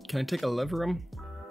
Can I take a leverum?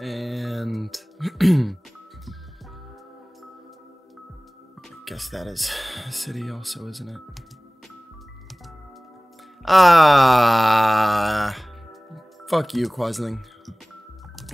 And I guess that is a city also, isn't it? Ah, fuck you, Quisling.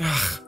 Ugh.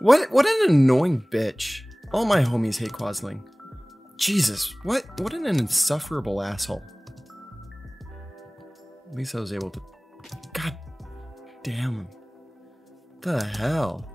What what an annoying bitch. All my homies hate Quisling. Jesus, what what an insufferable asshole. At least I was able to. God damn. The hell?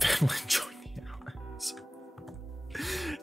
Finland joined the Allies.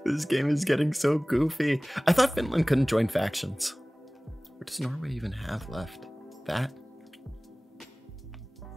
this game is getting so goofy. I thought Finland couldn't join factions. What does Norway even have left? That?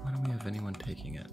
Why don't we have anyone taking it?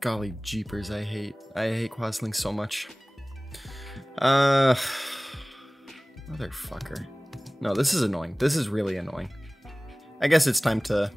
Golly jeepers, I hate I hate Quisling so much. Uh motherfucker. No, this is annoying. This is really annoying. I guess it's time to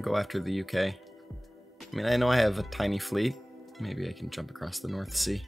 go after the UK. I mean, I know I have a tiny fleet. Maybe I can jump across the North Sea.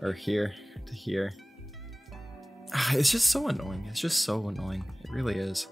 Or here to here. Ah, it's just so annoying. It's just so annoying. It really is.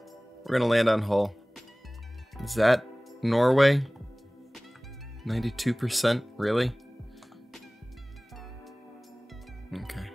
We're gonna land on Hull. Is that Norway? 92%? Really? Okay.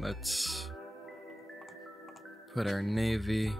Let's put our navy.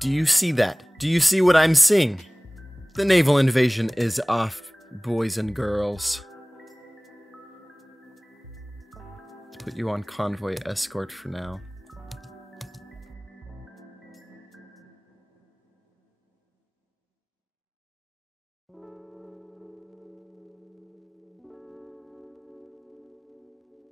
Do you see that? Do you see what I'm seeing? The naval invasion is off, boys and girls. Put you on convoy escort for now.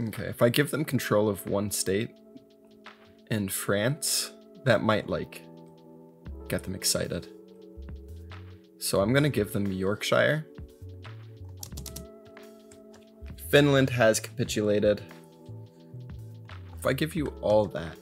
Okay, if I give them control of one state in France, that might like get them excited. So I'm gonna give them Yorkshire. Finland has capitulated. If I give you all that,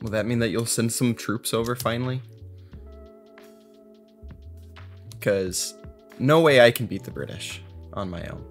will that mean that you'll send some troops over finally? Because no way I can beat the British on my own.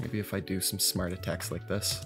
Maybe if I do some smart attacks like this.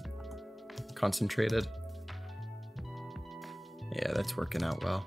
Concentrated. Yeah, that's working out well.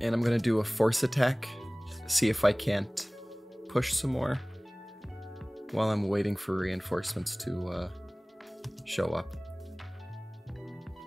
And I'm to do a force attack. See if I can't push some more. While I'm waiting for reinforcements to uh, show up.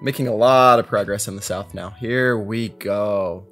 Making a lot of progress in the south now. Here we go.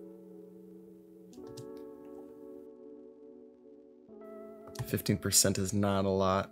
15% is not a lot.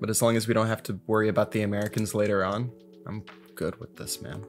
But as long as we don't have to worry about the Americans later on, I'm good with this, man.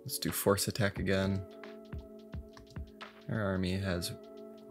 Let's do force attack again. Our army has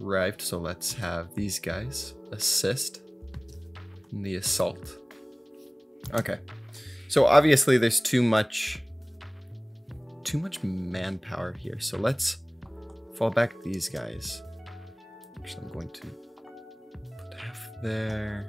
arrived, so let's have these guys assist in the assault. Okay. So obviously there's too much too much manpower here. So let's fall back these guys. Actually, I'm going to put half there.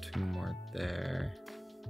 Two more there.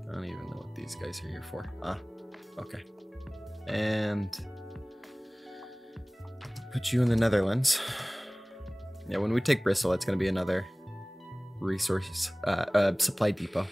I don't even know what these guys are here for. Ah, okay. And put you in the Netherlands. Yeah, when we take Bristol, that's going to be another resource uh, uh, supply depot.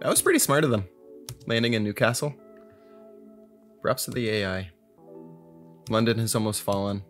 That was pretty smart of them. Landing in Newcastle. Props to the AI. London has almost fallen.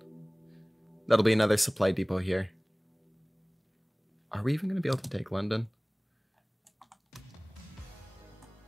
That'll be another supply depot here. Are we even going to be able to take London?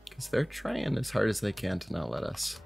Because they're trying as hard as they can to not let us.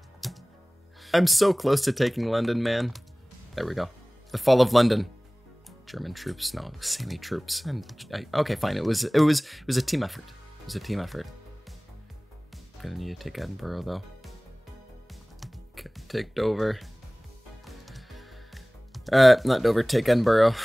I'm so close to taking London, man. There we go. The fall of London. German troops, no, Sami troops. And I, okay, fine. It was it was it was a team effort. It was a team effort. Gonna need to take Edinburgh though. Okay, take Dover. Uh, not Dover, take Edinburgh.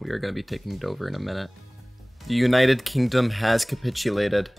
We are gonna be taking Dover in a minute. The United Kingdom has capitulated.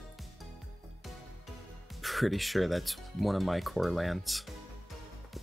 Pretty sure that's one of my core lands.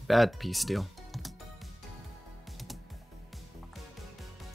Bad peace deal.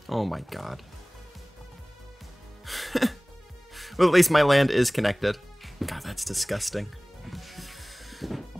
Oh my god. well, at least my land is connected. God, that's disgusting.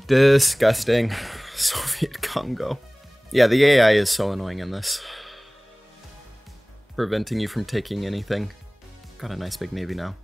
Disgusting. Soviet Congo. Yeah, the AI is so annoying in this. Preventing you from taking anything. Got a nice big navy now.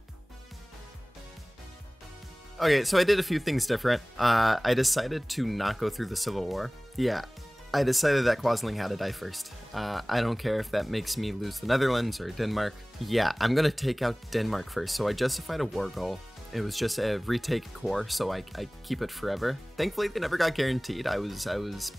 Okay, so I did a few things different. Uh, I decided to not go through the Civil War. Yeah, I decided that Quisling had to die first. Uh, I don't care if that makes me lose the Netherlands or Denmark. Yeah, I'm gonna take out Denmark first. So I justified a war goal. It was just a retake core, so I, I keep it forever. Thankfully, they never got guaranteed. I was I was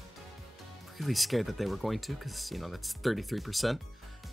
really scared that they were going to, because you know that's 33%,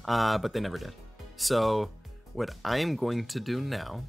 uh, but they never did. So what I am going to do now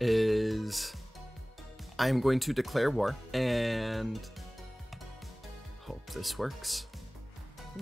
is I'm going to declare war and hope this works.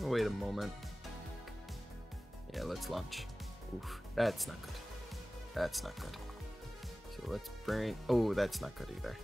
Wait a moment. Yeah, let's launch. Oof, that's not good. That's not good. So let's bring. Oh, that's not good either.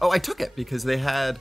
Oh, I took it because they had,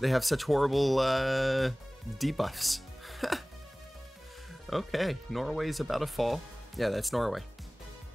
they have such horrible uh, debuffs. okay, Norway's about to fall. Yeah, that's Norway.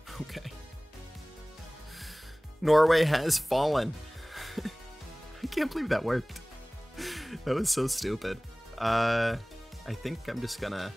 Okay. Norway has fallen. I can't believe that worked. That was so stupid. Uh, I think I'm just gonna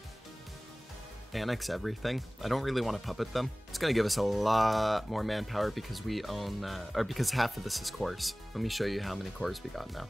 annex everything. I don't really want to puppet them. It's gonna give us a lot more manpower because we own, uh, or because half of this is cores. Let me show you how many cores we got now.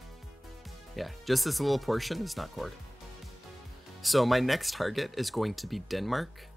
Yeah, just this little portion is not cored. So my next target is going to be Denmark.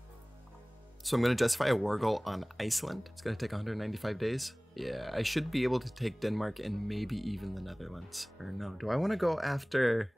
So I'm going to justify a war goal on Iceland. It's going to take 195 days. Yeah, I should be able to take Denmark and maybe even the Netherlands. Or no, do I want to go after...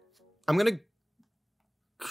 I'm going to...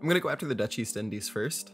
I'm going to go after the Dutch East Indies first.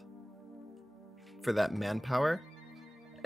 For that manpower.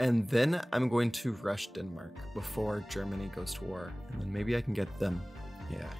And then I'm going to rush Denmark before Germany goes to war. And then maybe I can get them. Yeah.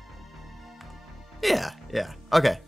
Yeah, yeah. Okay.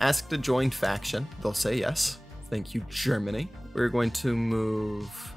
Ask to join faction. They'll say yes. Thank you, Germany. We're going to move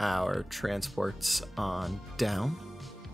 our transports on down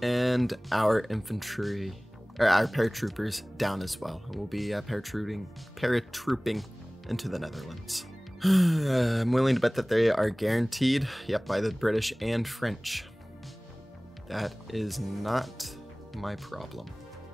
and our infantry or our paratroopers down as well. We'll be uh, paratrooping, paratrooping into the Netherlands. I'm willing to bet that they are guaranteed, yep, by the British and French. That is not my problem.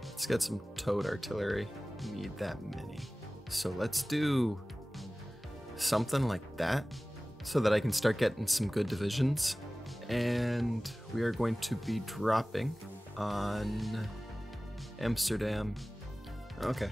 Let's get some toad artillery. Need that many. So let's do something like that so that I can start getting some good divisions. And we are going to be dropping on Amsterdam. Okay.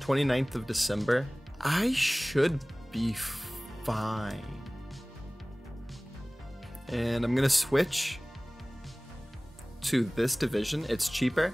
29th of December. I should be fine. And I'm going to switch to this division. It's cheaper.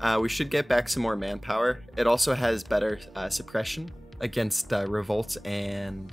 Uh, we should get back some more manpower. It also has better uh, suppression against uh, revolts and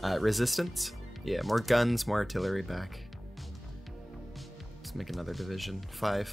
uh, resistance. Yeah, more guns, more artillery back. Let's make another division. Five.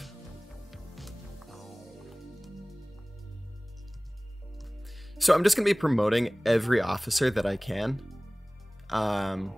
So I'm just going to be promoting every officer that I can. Um,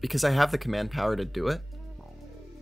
because I have the command power to do it.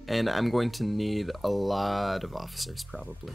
And I'm going to need a lot of officers, probably.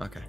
Okay.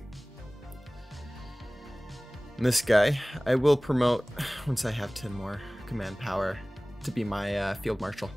And this guy, I will promote once I have 10 more command power to be my uh, field marshal.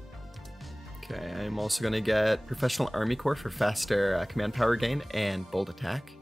Okay, I'm also going to get Professional Army Corps for faster uh, command power gain and bold attack.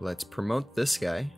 Let's promote this guy.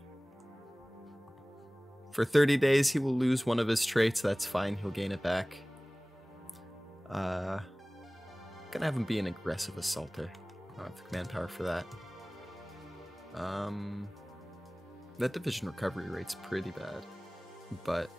For 30 days, he will lose one of his traits. That's fine. He'll gain it back. Uh, gonna have him be an aggressive assaulter. I don't have the command power for that. Um, that division recovery rate's pretty bad, but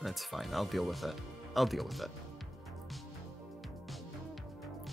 that's fine. I'll deal with it. I'll deal with it.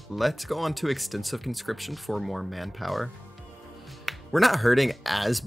Let's go on to extensive conscription for more manpower. We're not hurting as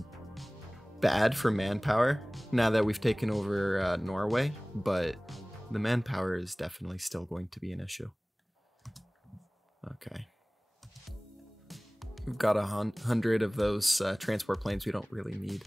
bad for manpower now that we've taken over uh, Norway, but the manpower is definitely still going to be an issue. Okay. We've got a hundred of those uh, transport planes we don't really need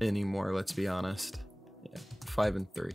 anymore, let's be honest. Yeah, five and three.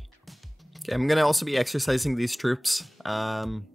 Okay, I'm gonna also be exercising these troops. Um,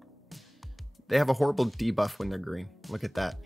they have a horrible debuff when they're green. Look at that.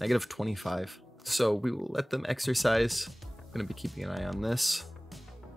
Negative 25. So we will let them exercise. I'm gonna be keeping an eye on this.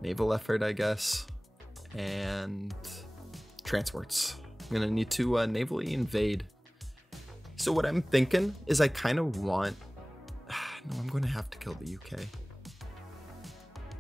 Naval effort, I guess. And transports. I'm gonna need to uh, navally invade so what I'm thinking is I kind of want... No, I'm to have to kill the UK.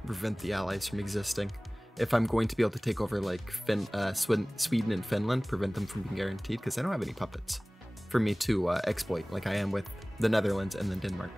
Prevent the allies from existing. if I'm going to be able to take over like fin- uh, Sweden, Sweden and Finland, prevent them from being guaranteed because I don't have any puppets for me to uh, exploit like I am with the Netherlands and then Denmark.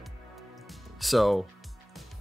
So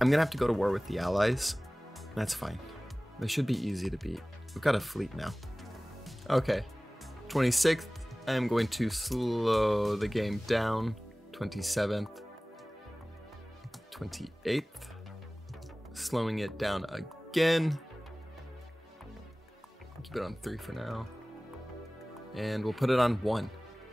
I'm gonna have to go to war with the allies. That's fine. They should be easy to beat. We've got a fleet now. Okay. 26th, I am going to slow the game down. 27th. 28th. Slowing it down again. Keep it on 3 for now. And we'll put it on 1.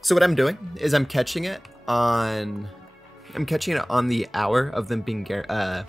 So what I'm doing is I'm catching it on I'm catching it on the hour of them being uh,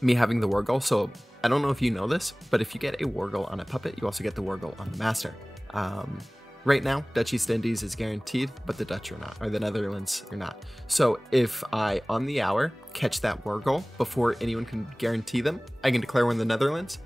me having the war goal. So I don't know if you know this, but if you get a war goal on a puppet, you also get the war goal on the master. Um, right now, Dutch East Indies is guaranteed, but the Dutch are not, or the Netherlands are not. So if I, on the hour, catch that war goal before anyone can guarantee them, I can declare one in the Netherlands.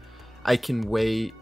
I can wait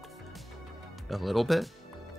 a little bit,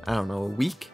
I don't know, a week,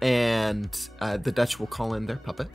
and uh, the Dutch will call in their puppet,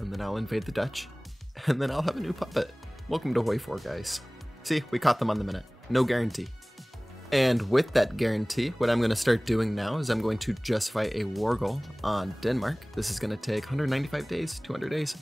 and then I'll invade the Dutch, and then I'll have a new puppet. Welcome to Hoi 4, guys. See, we caught them on the minute. No guarantee. And with that guarantee, what I'm going to start doing now is I'm going to justify a war goal on Denmark. This is going to take 195 days, 200 days.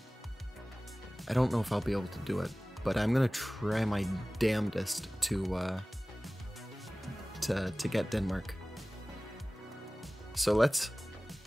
I don't know if I'll be able to do it, but I'm going to try my damnedest to uh, to to get Denmark. So let's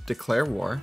declare war.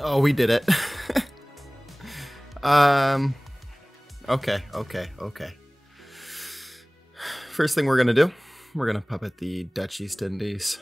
Oh, we did it. um, okay, okay, okay. First thing we're gonna do, we're gonna puppet the Dutch East Indies.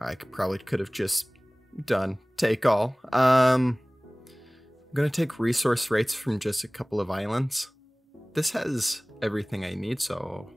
I could, probably could have just done take all. Um, I'm gonna take resource rights from just a couple of islands. This has everything I need, so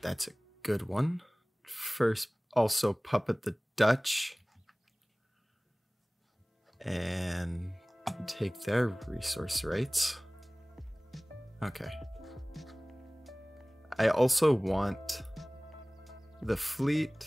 that's a good one. First, also puppet the Dutch and take their resource rights. Okay. I also want the fleet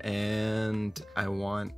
and I want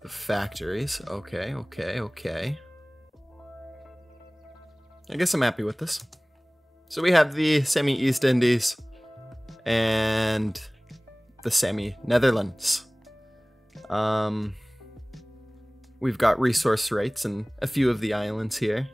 the factories. Okay, okay, okay. I guess I'm happy with this. So we have the Sami East Indies and the Sami Netherlands. Um, we've got resource rights and a few of the islands here,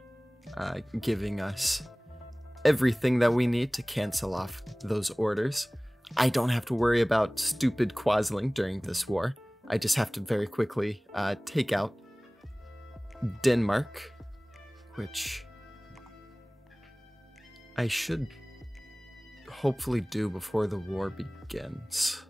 uh, giving us everything that we need to cancel off those orders. I don't have to worry about stupid Quisling during this war. I just have to very quickly uh, take out Denmark, which I should hopefully do before the war begins.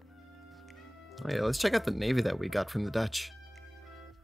Oh yeah, let's check out the navy that we got from the Dutch.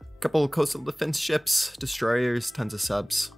A couple of coastal defense ships, destroyers, tons of subs.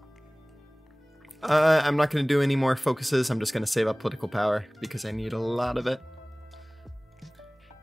Uh, I'm not going to do any more focuses. I'm just going to save up political power because I need a lot of it.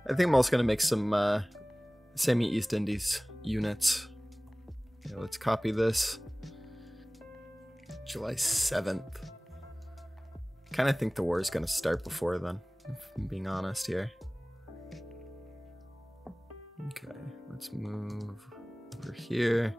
I think I'm also going to make some uh, Sami-East Indies units. Yeah, let's copy this. July 7th. kind of think the war is going to start before then, if I'm being honest here. Okay, let's move over here.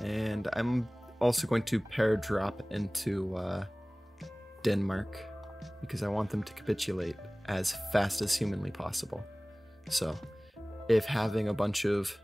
And I'm also going to paradrop into uh, Denmark because I want them to capitulate as fast as humanly possible. So, if having a bunch of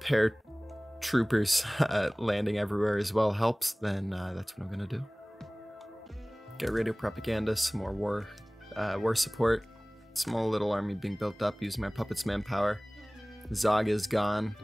pair troopers uh, landing everywhere as well helps, then uh, that's what I'm gonna do. Get radio propaganda, some more war, uh, war support, small little army being built up using my puppets manpower. Zog is gone,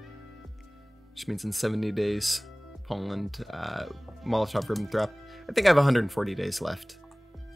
which means in 70 days, Poland, uh, Molotov Ribbentrop. I think I have 140 days left.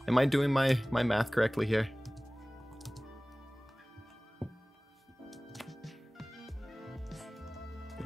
Am I doing my, my math correctly here?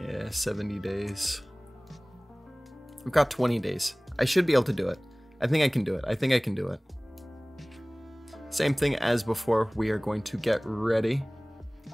Yeah, 70 days. I've got 20 days. I should be able to do it. I think I can do it. I think I can do it. Same thing as before, we are going to get ready.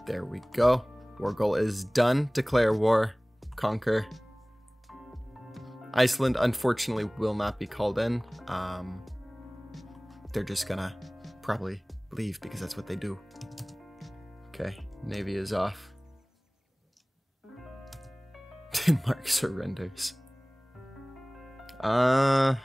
There we go. War goal is done. Declare war. Conquer. Iceland, unfortunately, will not be called in. Um, they're just gonna probably leave because that's what they do. Okay, Navy is off. Denmark surrenders. Uh,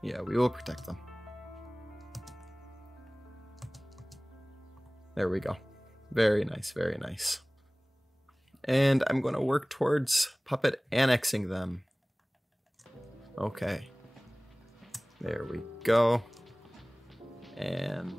yeah, we will protect them. There we go. Very nice, very nice. And I'm going to work towards Puppet annexing them. Okay. There we go. And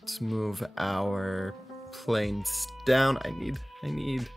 let's move our planes down. I need, I need,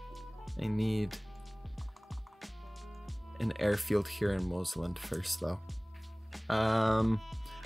I need an airfield here in Moseland first, though. Um,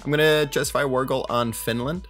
I'm gonna justify war goal on Finland.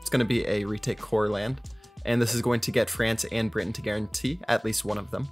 It's gonna be a retake Courland, and this is going to get France and Britain to guarantee at least one of them.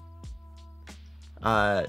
Uh,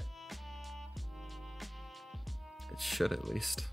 it should at least.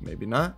Maybe not.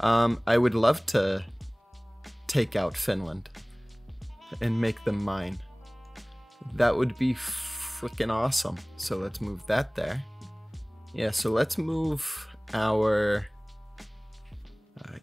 Um, I would love to take out Finland and make them mine. That would be freaking awesome. So let's move that there. Yeah, so let's move our...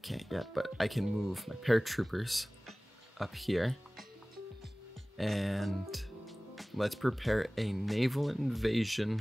Can't yet, but I can move my paratroopers up here. And let's prepare a naval invasion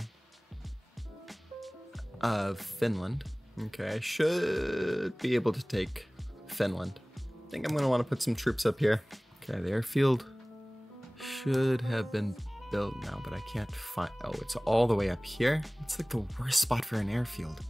of Finland. Okay, I should be able to take Finland. I think I'm going to want to put some troops up here. Okay, the airfield should have been built now, but I can't find... Oh, it's all the way up here? It's like the worst spot for an airfield.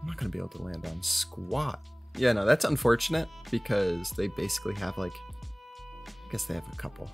I'm not going to be able to land on squat. Yeah, no, that's unfortunate because they basically have like... I guess they have a couple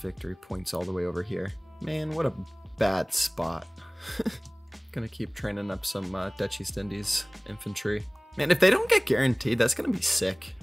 victory points all the way over here. Man, what a bad spot. gonna keep training up some uh, Dutch East Indies infantry. Man, if they don't get guaranteed, that's gonna be sick.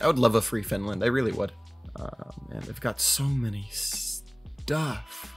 I would love a free Finland. I really would. Uh, man, they've got so many stuff.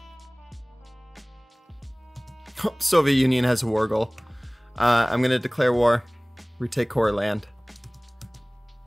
Soviet Union has a war goal. Uh, I'm gonna declare war, retake Courland,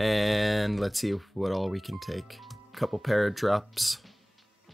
and let's see what all we can take. A couple paradrops,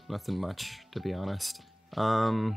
nothing much to be honest. Um,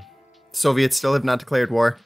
Soviets still have not declared war.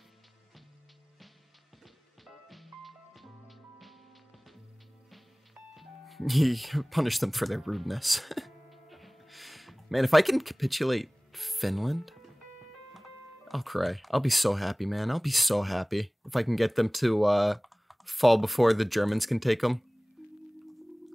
You punish them for their rudeness. man, if I can capitulate Finland, I'll cry. I'll be so happy, man. I'll be so happy if I can get them to uh, fall before the Germans can take them.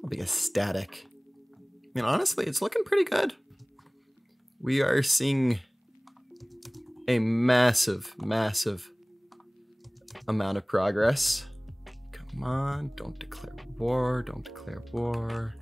I'll be ecstatic. I mean, honestly, it's looking pretty good. We are seeing a massive, massive amount of progress. Come on, don't declare war, don't declare war.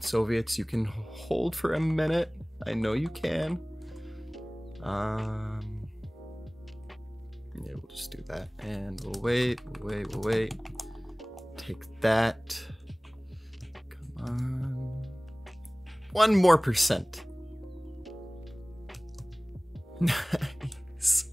Soviets, you can hold for a minute. I know you can. Um, yeah, we'll just do that. And we'll wait, we'll wait, we'll wait. Take that. Come. One more percent. Nice.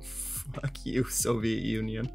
Fuck you, Soviet Union.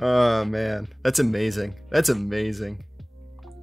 Oh man, that's amazing. That's amazing.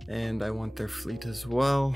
And I want their fleet as well.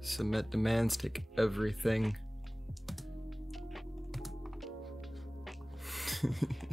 Submit demands, take everything.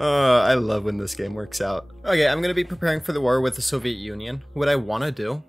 Uh, I love when this game works out. Okay, I'm gonna be preparing for the war with the Soviet Union. What I want to do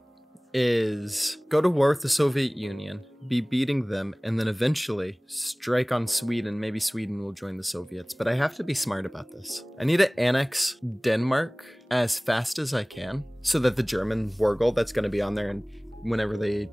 is go to war with the Soviet Union, be beating them, and then eventually strike on Sweden. Maybe Sweden will join the Soviets, but I have to be smart about this. I need to annex Denmark as fast as I can so that the German war goal that's to be on there and whenever they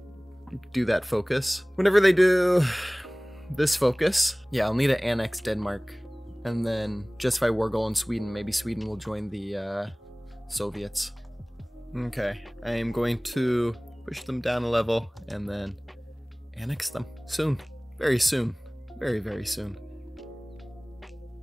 do that focus, whenever they do this focus, yeah, I'll need to annex Denmark and then justify war goal in Sweden. Maybe Sweden will join the uh, Soviets. Okay, I am going to push them down a level and then annex them soon. Very soon. Very, very soon.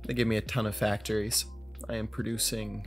They give me a ton of factories. I am producing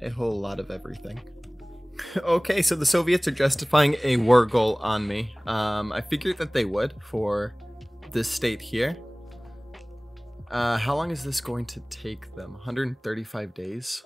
a whole lot of everything. okay, so the Soviets are justifying a war goal on me. Um, I figured that they would for this state here. Uh, how long is this going to take them? 135 days?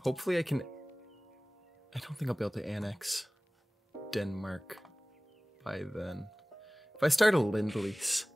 Hopefully I can I don't think I'll be able to annex Denmark by then. If I start a Lend-Lease,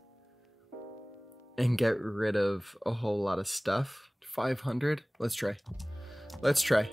and get rid of a whole lot of stuff. 500? Let's try. Let's try.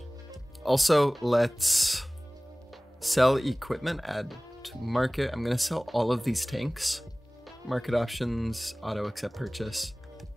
Also, let's sell equipment, add to market. I'm gonna sell all of these tanks. Market options, auto accept purchase.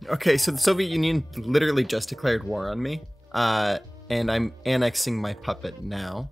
Okay, so the Soviet Union literally just declared war on me. Uh, and I'm annexing my puppet now.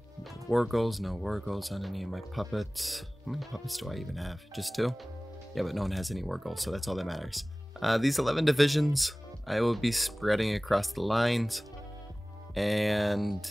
War goals, no war goals on any of my puppets. How many puppets do I even have? Just two? Yeah, but no one has any war goals, so that's all that matters. Uh, these 11 divisions, I will be spreading across the lines. And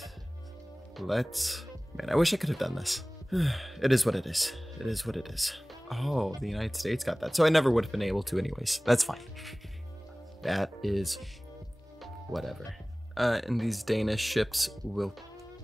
let's... Man, I wish I could have done this. it is what it is. It is what it is. Oh, the United States got that. So I never would have been able to anyways. That's fine. That is whatever. Uh, and these Danish ships will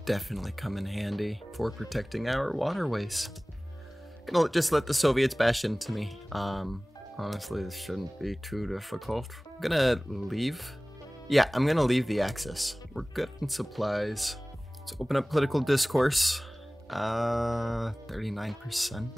definitely come in handy for protecting our waterways. Gonna just let the Soviets bash into me. Um, honestly, this shouldn't be too difficult. I'm gonna leave. Yeah, I'm gonna leave the Axis. We're good in supplies. Let's open up political discourse. Uh, 39%.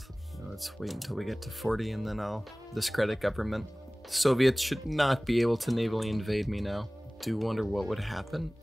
Let's wait until we get to 40 and then I'll discredit government. The Soviets should not be able to navally invade me now. Do wonder what would happen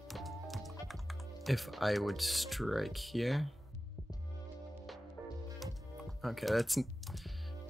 if I would strike here. Okay, that's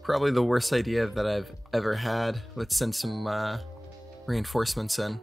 probably the worst idea that I've ever had. Let's send some uh, reinforcements in.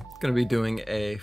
It's gonna be doing a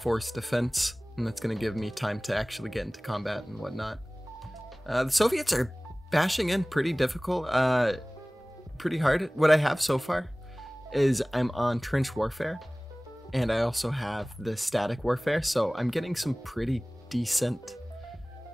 force defense, and that's gonna give me time to actually get into combat and whatnot. Uh, the Soviets are bashing in pretty difficult, uh, pretty hard. What I have so far is I'm on trench warfare, and I also have the static warfare, so I'm getting some pretty decent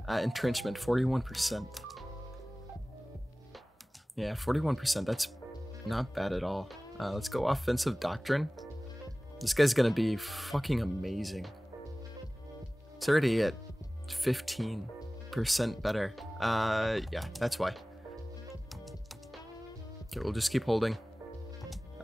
uh, entrenchment, 41%. Yeah, 41%, that's not bad at all. Uh, let's go offensive doctrine. This guy's gonna be fucking amazing. It's already at 15% better. Uh, yeah, that's why. Okay, we'll just keep holding.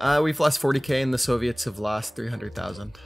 Uh, we've lost 40k and the Soviets have lost 300,000.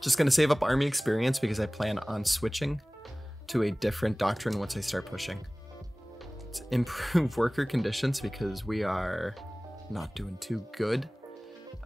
Just gonna save up army experience because I plan on switching to a different doctrine once I start pushing. Let's improve worker conditions because we are not doing too good.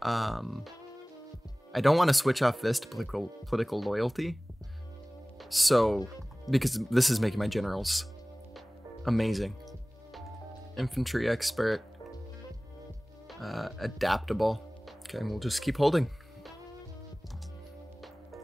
Um, I don't want to switch off this to political political loyalty. So, because this is making my generals amazing. Infantry expert, uh, adaptable. Okay, and we'll just keep holding.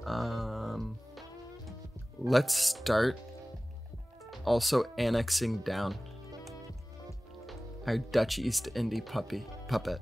Um, let's start also annexing down our Dutch East Indie puppy puppet.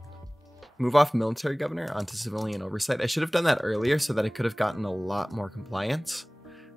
Move off military governor onto civilian oversight. I should have done that earlier so that I could have gotten a lot more compliance.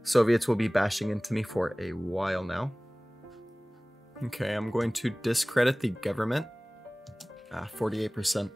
Soviets will be bashing into me for a while now. Okay, I'm going to discredit the government uh, 48%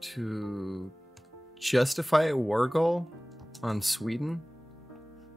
to justify a war goal on Sweden.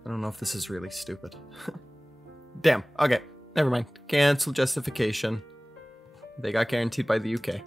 I don't know if this is really stupid. Damn. Okay. Never mind. Cancel justification. They got guaranteed by the UK.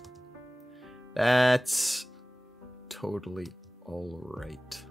That's totally alright.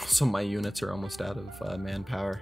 Also, my units are almost out of uh, manpower.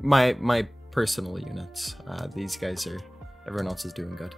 My my personal units. Uh, these guys are... Everyone else is doing good.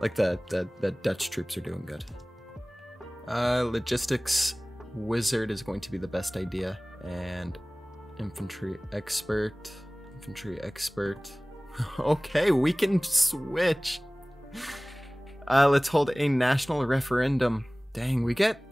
Like the, the, the Dutch troops are doing good. Uh, logistics wizard is going to be the best idea. And infantry expert. Infantry expert. okay, we can switch. Uh, let's hold a national referendum. Dang, we get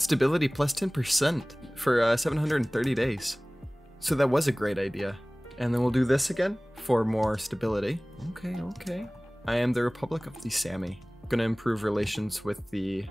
stability plus 10% for uh, 730 days. So that was a great idea. And then we'll do this again for more stability. Okay, okay. I am the Republic of the Sami. Gonna improve relations with the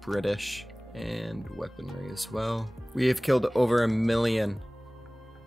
British and weaponry as well. We have killed over a million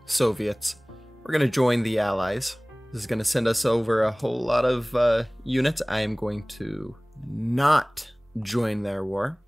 Soviets. We're gonna join the Allies. This is gonna send us over a whole lot of uh, units. I am going to not join their war,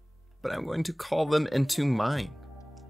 but I'm going to call them into mine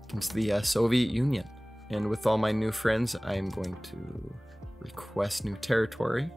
against the uh, Soviet Union. And with all my new friends, I am going to request new territory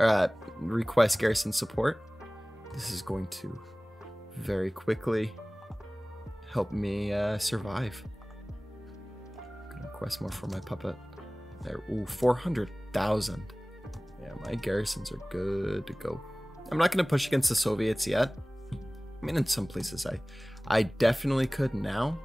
uh, request garrison support. This is going to very quickly help me uh, survive. Request more for my puppet. There, ooh, 400,000. Yeah, my garrisons are good to go. I'm not gonna push against the Soviets yet. I mean, in some places, I, I definitely could now,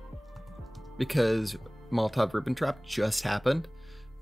because Molotov-Ribbentrop just happened.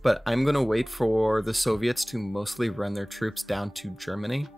But I'm gonna wait for the Soviets to mostly run their troops down to Germany,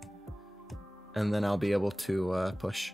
and then I'll be able to uh, push.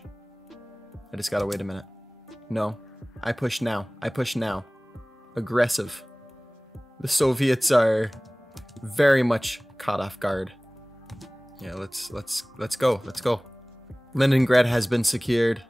I just gotta wait a minute. No, I push now. I push now. Aggressive. The Soviets are very much caught off guard. Yeah, let's let's let's go. Let's go. Leningrad has been secured,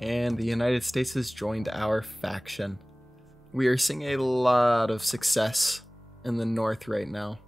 and the United States has joined our faction. We are seeing a lot of success in the north right now.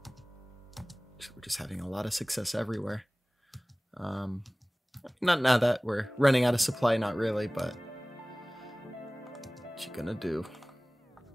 We're just having a lot of success everywhere. Um, not now that we're running out of supply, not really, but what you gonna do?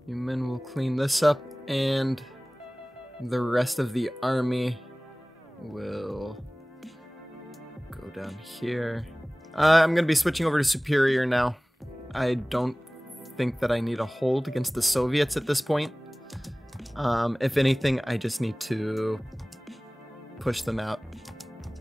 You men will clean this up, and the rest of the army will go down here. Uh, I'm gonna be switching over to Superior now. I don't think that I need a hold against the Soviets at this point. Um, if anything, I just need to push them out.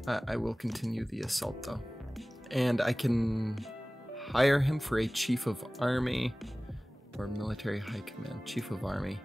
I will continue the assault though. And I can hire him for a chief of army or military high command. Chief of army.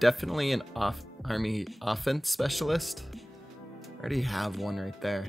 Definitely an off army offense specialist. I already have one right there.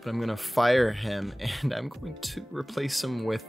But I'm gonna fire him and I'm going to replace him with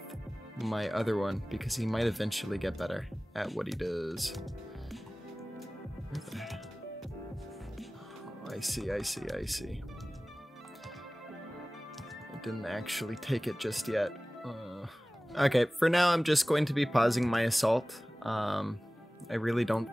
my other one because he might eventually get better at what he does. Oh, I see, I see, I see. I didn't actually take it just yet. Uh, okay, for now I'm just going to be pausing my assault. Um, I really don't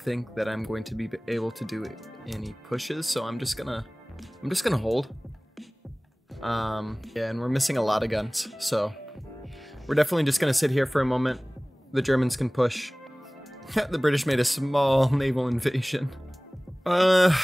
think that I'm going to be able to do any pushes, so I'm just gonna I'm just gonna hold. Um, yeah, and we're missing a lot of guns, so we're definitely just gonna sit here for a moment. The Germans can push. the British made a small naval invasion. Uh,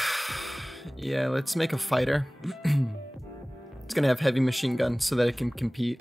yeah, let's make a fighter. it's gonna have heavy machine guns so that it can compete.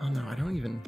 Oh no, I don't even,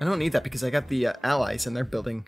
I don't need that because I got the uh, allies and they're building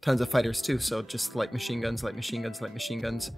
tons of fighters too. So just light machine guns, light machine guns, light machine guns,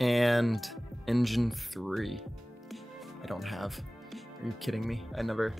and engine three. I don't have. Are you kidding me? I never.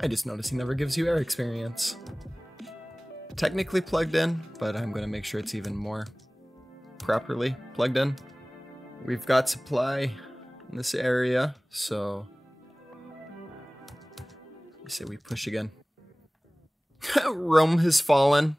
I just noticed he never gives you air experience technically plugged in, but I'm going to make sure it's even more properly plugged in. We've got supply in this area, so you say we push again. Rome has fallen.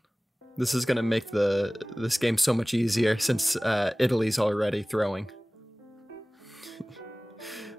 This is going to make the this game so much easier since uh, Italy's already throwing.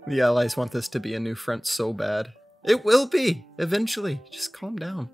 The Allies want this to be a new front so bad. It will be, eventually. Just calm down.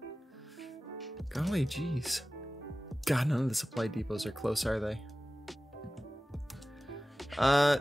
Golly jeez. God, none of the supply depots are close, are they? Uh,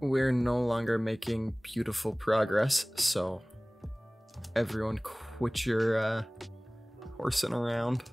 we're no longer making beautiful progress, so everyone quit your uh, horsing around.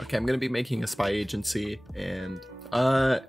Okay, I'm gonna be making a spy agency, and uh,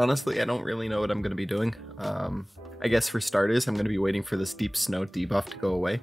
honestly, I don't really know what I'm gonna be doing. Um, I guess for starters, I'm gonna be waiting for this deep snow debuff to go away,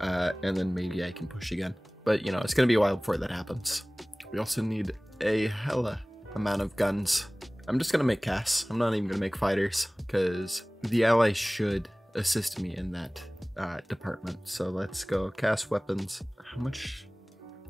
uh, and then maybe I can push again. But, you know, it's going to be a while before that happens. We also need a hella amount of guns. I'm just going to make CAS. I'm not even going to make fighters because the allies should assist me in that uh, department. So let's go CAS weapons. How much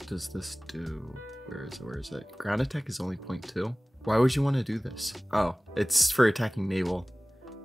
does this do? Where is it? Where is it? Ground attack is only 0.2. Why would you want to do this? Oh, it's for attacking naval.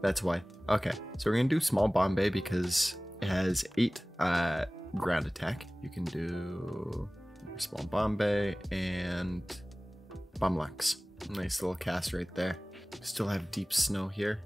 That's why. Okay, so we're gonna do small bomb bay because it has eight uh, ground attack. You can do small bomb bay and bomb locks. Nice little CAS right there. Still have deep snow here.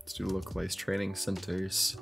Let's do localized training centers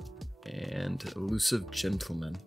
and elusive gentleman.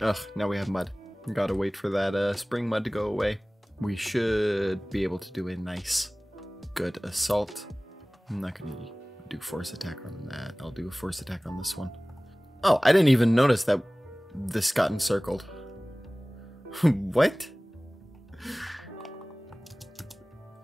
Ugh, now we have mud. Gotta wait for that uh, spring mud to go away. We should be able to do a nice, good assault. I'm not gonna do force attack on that. I'll do a force attack on this one. Oh, I didn't even notice that this got encircled. what?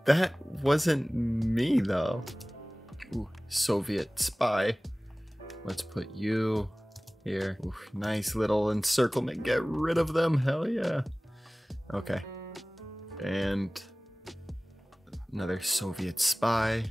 That wasn't me, though. Ooh, Soviet spy. Let's put you here. Ooh, nice little encirclement. Get rid of them. Hell yeah. Okay. And another Soviet spy.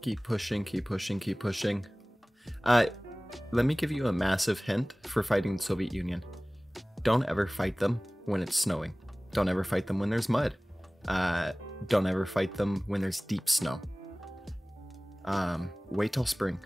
Keep pushing, keep pushing, keep pushing. Uh, let me give you a massive hint for fighting the Soviet Union. Don't ever fight them when it's snowing. Don't ever fight them when there's mud. Uh, don't ever fight them when there's deep snow. Um, wait till spring.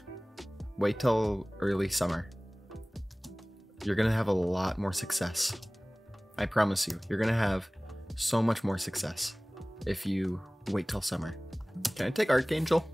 Wait till early summer. You're gonna have a lot more success. I promise you, you're gonna have so much more success if you wait till summer. Can I take Archangel?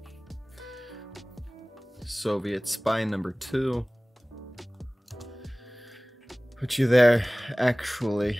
Soviet spy number two. Put you there. Actually,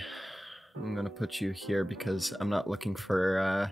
I'm gonna put you here because I'm not looking for uh,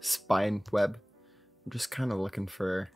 spine web. I'm just kind of looking for.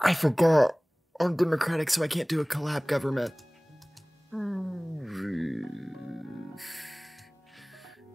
I forgot. I'm democratic, so I can't do a collab government.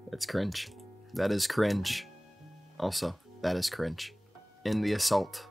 That's cringe. That is cringe. Also, that is cringe. In the assault.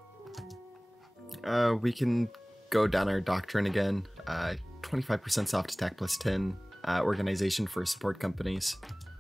Uh, we can go down our doctrine again. Uh, 25% soft attack plus 10 uh, organization for support companies.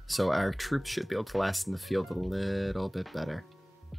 So our troops should be able to last in the field a little bit better.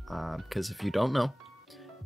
Because um, if you don't know,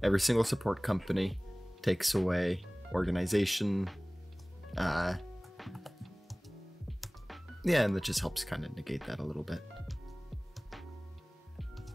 every single support company takes away organization. Yeah, and that just helps kind of negate that a little bit.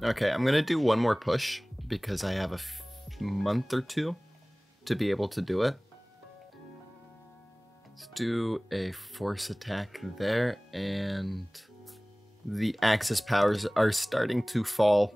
Okay, I'm going to do one more push because I have a month or two to be able to do it. Let's do a force attack there, and the Axis powers are starting to fall.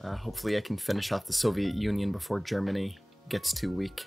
Uh, hopefully I can finish off the Soviet Union before Germany gets too weak.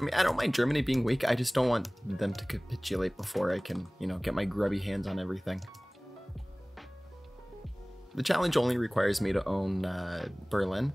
I mean, I don't mind Germany being weak, I just don't want them to capitulate before I can, you know, get my grubby hands on everything. The challenge only requires me to own uh, Berlin,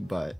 but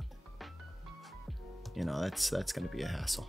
you know that's that's going to be a hassle.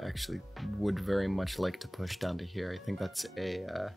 I actually would very much like to push down to here. I think that's a uh,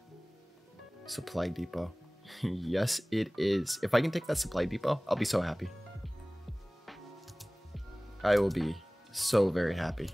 supply depot. yes, it is. If I can take that supply depot, I'll be so happy. I will be so very happy.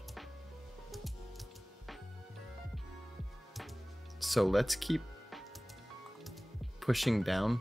So let's keep pushing down.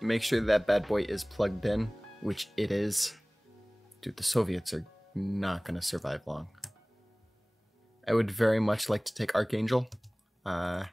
Make sure that bad boy is plugged in, which it is. Dude, the Soviets are not going to survive long. I would very much like to take Archangel. Uh,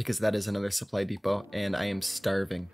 because that is another supply depot, and I am starving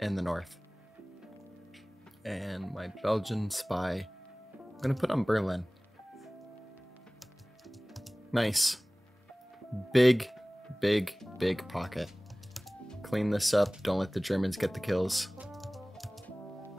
in the north. And my Belgian spy I'm gonna put on Berlin. Nice. Big, big, big pocket. Clean this up. Don't let the Germans get the kills.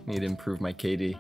Need to improve my KD.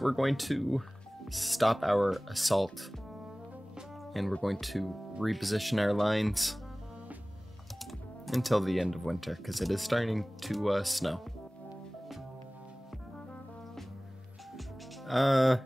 We're going to stop our assault and we're going to reposition our lines until the end of winter because it is starting to uh, snow. Uh,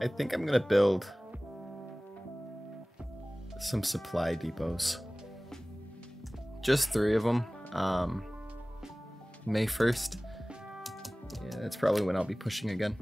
I think I'm gonna build some supply depots. Just three of them. Um, May 1st. Yeah, that's probably when I'll be pushing again.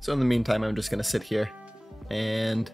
So in the meantime, I'm just going to sit here and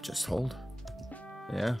just hold. Yeah.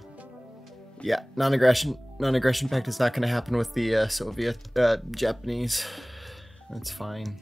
Yeah, non-aggression. Non-aggression pact is not going to happen with the uh, Soviet, uh, Japanese. That's fine.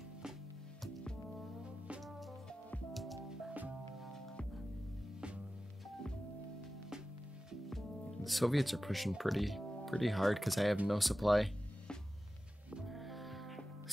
The Soviets are pushing pretty, pretty hard because I have no supply.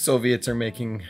Soviets are making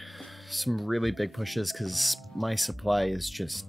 some really big pushes because my supply is just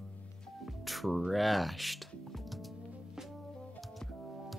trashed.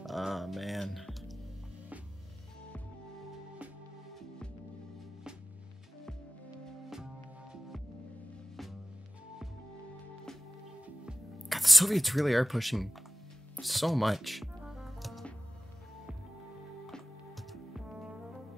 Ah, oh, man. God, the Soviets really are pushing so much.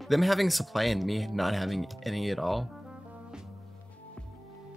Them having supply and me not having any at all.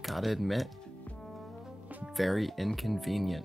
Gotta admit, very inconvenient.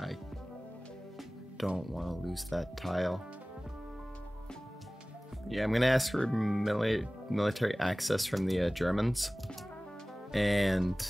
I don't want to lose that tile. Yeah, I'm gonna ask for mili military access from the uh, Germans, and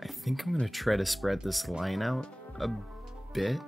I think I'm gonna try to spread this line out a bit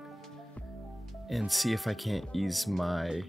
and see if I can't ease my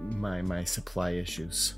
my my supply issues.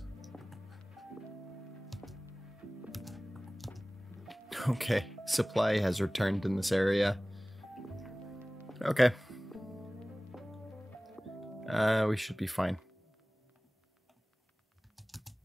Okay, supply has returned in this area. Okay. Uh, we should be fine.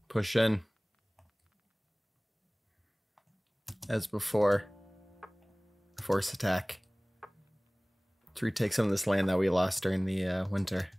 Push in. As before. Force attack. To retake some of this land that we lost during the uh, winter.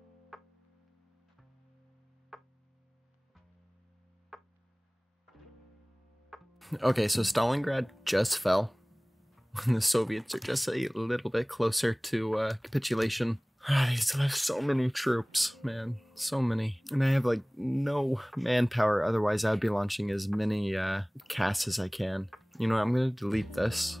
Okay, so Stalingrad just fell. the Soviets are just a little bit closer to uh, capitulation. I still have so many troops, man. So many. And I have like no manpower, otherwise I would be launching as many uh, casts as I can. You know, I'm gonna delete this.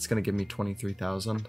It's gonna give me 23,000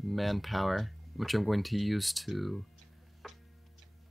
manpower, which I'm going to use to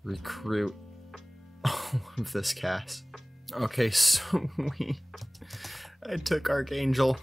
recruit all of this cast. Okay, so we... I took Archangel.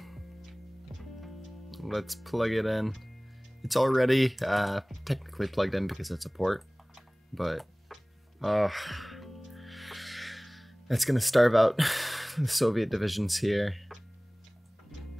Let's plug it in. It's already uh, technically plugged in because it's a port, but uh, that's gonna starve out the Soviet divisions here.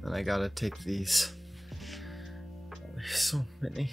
And I gotta take these. There's so many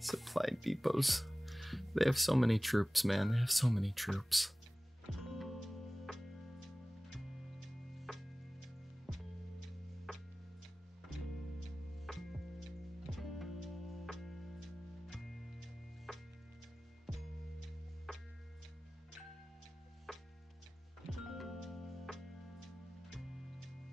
supply depots. They have so many troops, man. They have so many troops.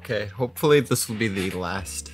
Okay, hopefully this will be the last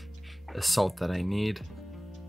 assault that I need.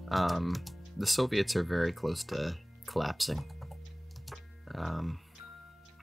Um, the Soviets are very close to collapsing. Um,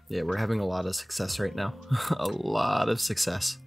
yeah, we're having a lot of success right now. a lot of success.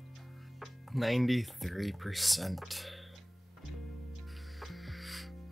93%.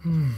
Hmm.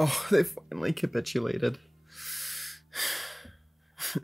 Oh, they finally capitulated.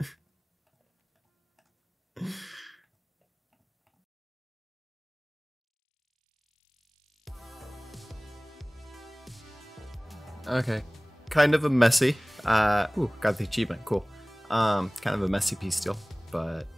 okay. Kind of a messy. Uh, ooh, got the achievement. Cool. Um, kind of a messy piece deal, but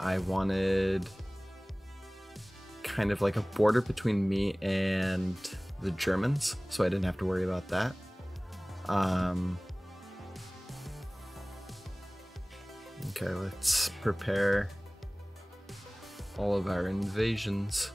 I wanted kind of like a border between me and the Germans, so I didn't have to worry about that. Um, okay, let's prepare all of our invasions.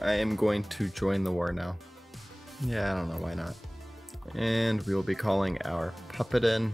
I am going to join the war now. Yeah, I don't know why not. And we will be calling our puppet in.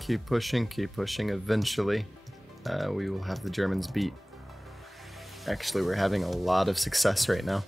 Keep pushing, keep pushing. Eventually, uh, we will have the Germans beat. Actually, we're having a lot of success right now.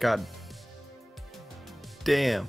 God damn.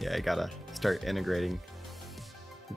Yeah, I gotta start integrating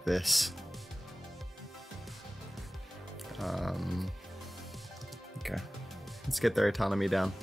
this. Um, okay, let's get their autonomy down.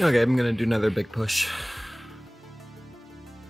Okay, I'm gonna do another big push.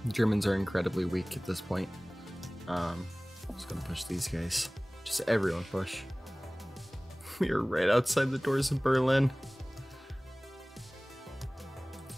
Germans are incredibly weak at this point. Um, just gonna push these guys. Just everyone push. We are right outside the doors of Berlin.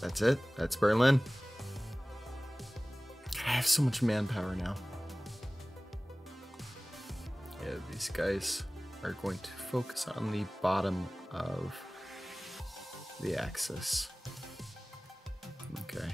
That's it. That's Berlin. I have so much manpower now. Yeah, these guys are going to focus on the bottom of the axis. Okay.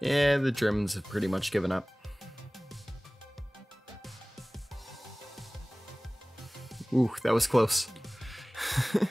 Yeah, the Germans have pretty much given up. Ooh, that was close.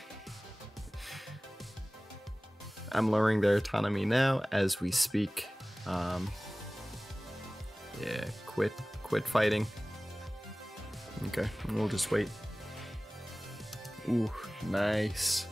I'm lowering their autonomy now as we speak. Um, yeah, quit, quit fighting. Okay, we'll just wait. Ooh, nice.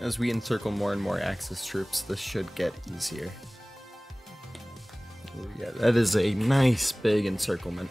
As we encircle more and more Axis troops, this should get easier. Ooh, yeah, that is a nice big encirclement.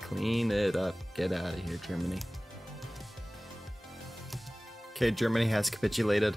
Clean it up. Get out of here, Germany. Okay, Germany has capitulated.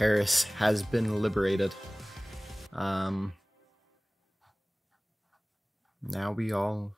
Paris has been liberated. Um, now we all,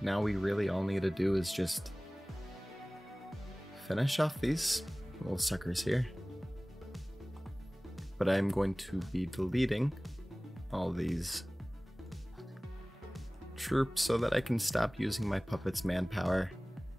now we really all need to do is just finish off these little suckers here. But I'm going to be deleting all these troops so that I can stop using my puppet's manpower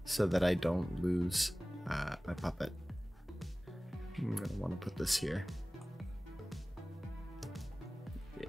so that I don't lose uh, my puppet. I'm gonna want to put this here.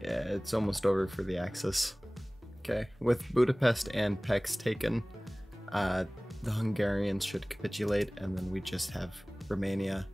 Yeah, it's almost over for the Axis. Okay, with Budapest and Pécs taken, uh, the Hungarians should capitulate, and then we just have Romania,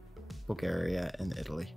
Bulgaria, and Italy.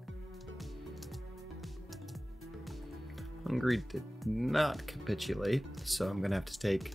Hungary did not capitulate, so I'm gonna have to take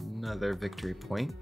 another victory point.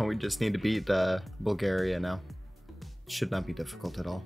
We just need to beat uh, Bulgaria now. Should not be difficult at all.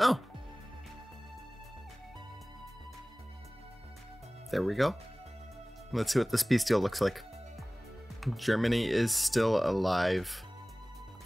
Oh. There we go. Let's see what this peace deal looks like. Germany is still alive.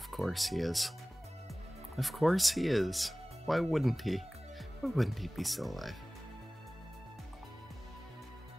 Of course he is. Of course he is. Why wouldn't he? Why wouldn't he be still alive?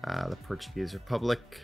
Uh, the Portuguese Republic.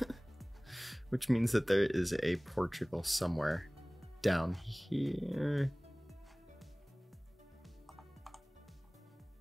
Which means that there is a Portugal somewhere down here.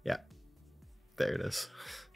Yeah, there it is.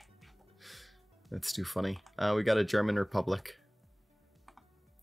That's too funny. Uh, we got a German Republic.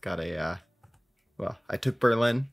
Got a, uh, well, I took Berlin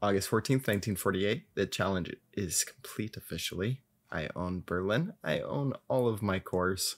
August 14th, 1948. The challenge is complete officially. I own Berlin. I own all of my cores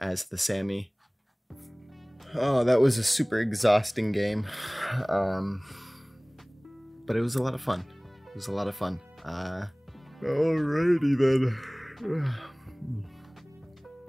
as the Sami. Oh, that was a super exhausting game. Um, but it was a lot of fun. It was a lot of fun. Uh, alrighty then.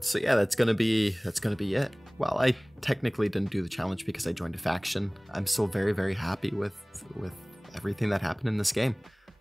So yeah, that's gonna be that's gonna be it. Well, I technically didn't do the challenge because I joined a faction. I'm still very very happy with with everything that happened in this game.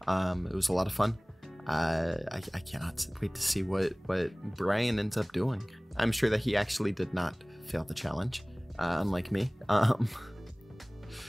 Um, it was a lot of fun. Uh, I, I cannot wait to see what what Brian ends up doing. I'm sure that he actually did not fail the challenge, uh, unlike me. Um,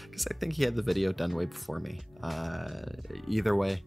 because I think he had the video done way before me. Uh, either way,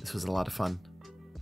this was a lot of fun.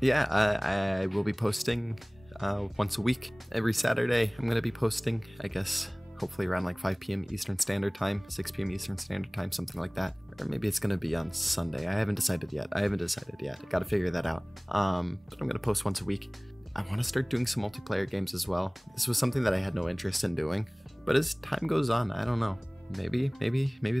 Yeah, I, I will be posting uh, once a week. Every Saturday, I'm going to be posting, I guess, hopefully around like 5 p.m. Eastern Standard Time, 6 p.m. Eastern Standard Time, something like that. Or maybe it's going to be on Sunday. I haven't decided yet. I haven't decided yet. I Got to figure that out. Um, but I'm going to post once a week. I want to start doing some multiplayer games as well. This was something that I had no interest in doing. But as time goes on, I don't know maybe maybe maybe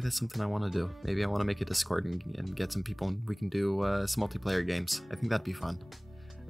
that's something i want to do maybe i want to make a discord and, and, get some people and we can do uh, some multiplayer games i think that'd be fun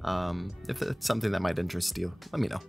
um, if it's something that might interest you let me know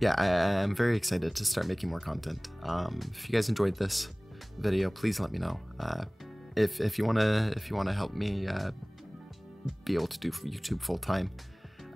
yeah, I, I'm very excited to start making more content. Um, if you guys enjoyed this video, please let me know. Uh, if if you wanna if you wanna help me uh, be able to do YouTube full time,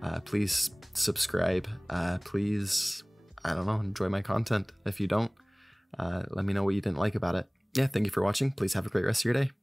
uh, please subscribe. Uh, please, I don't know, enjoy my content. If you don't, uh, let me know what you didn't like about it. Yeah, thank you for watching. Please have a great rest of your day.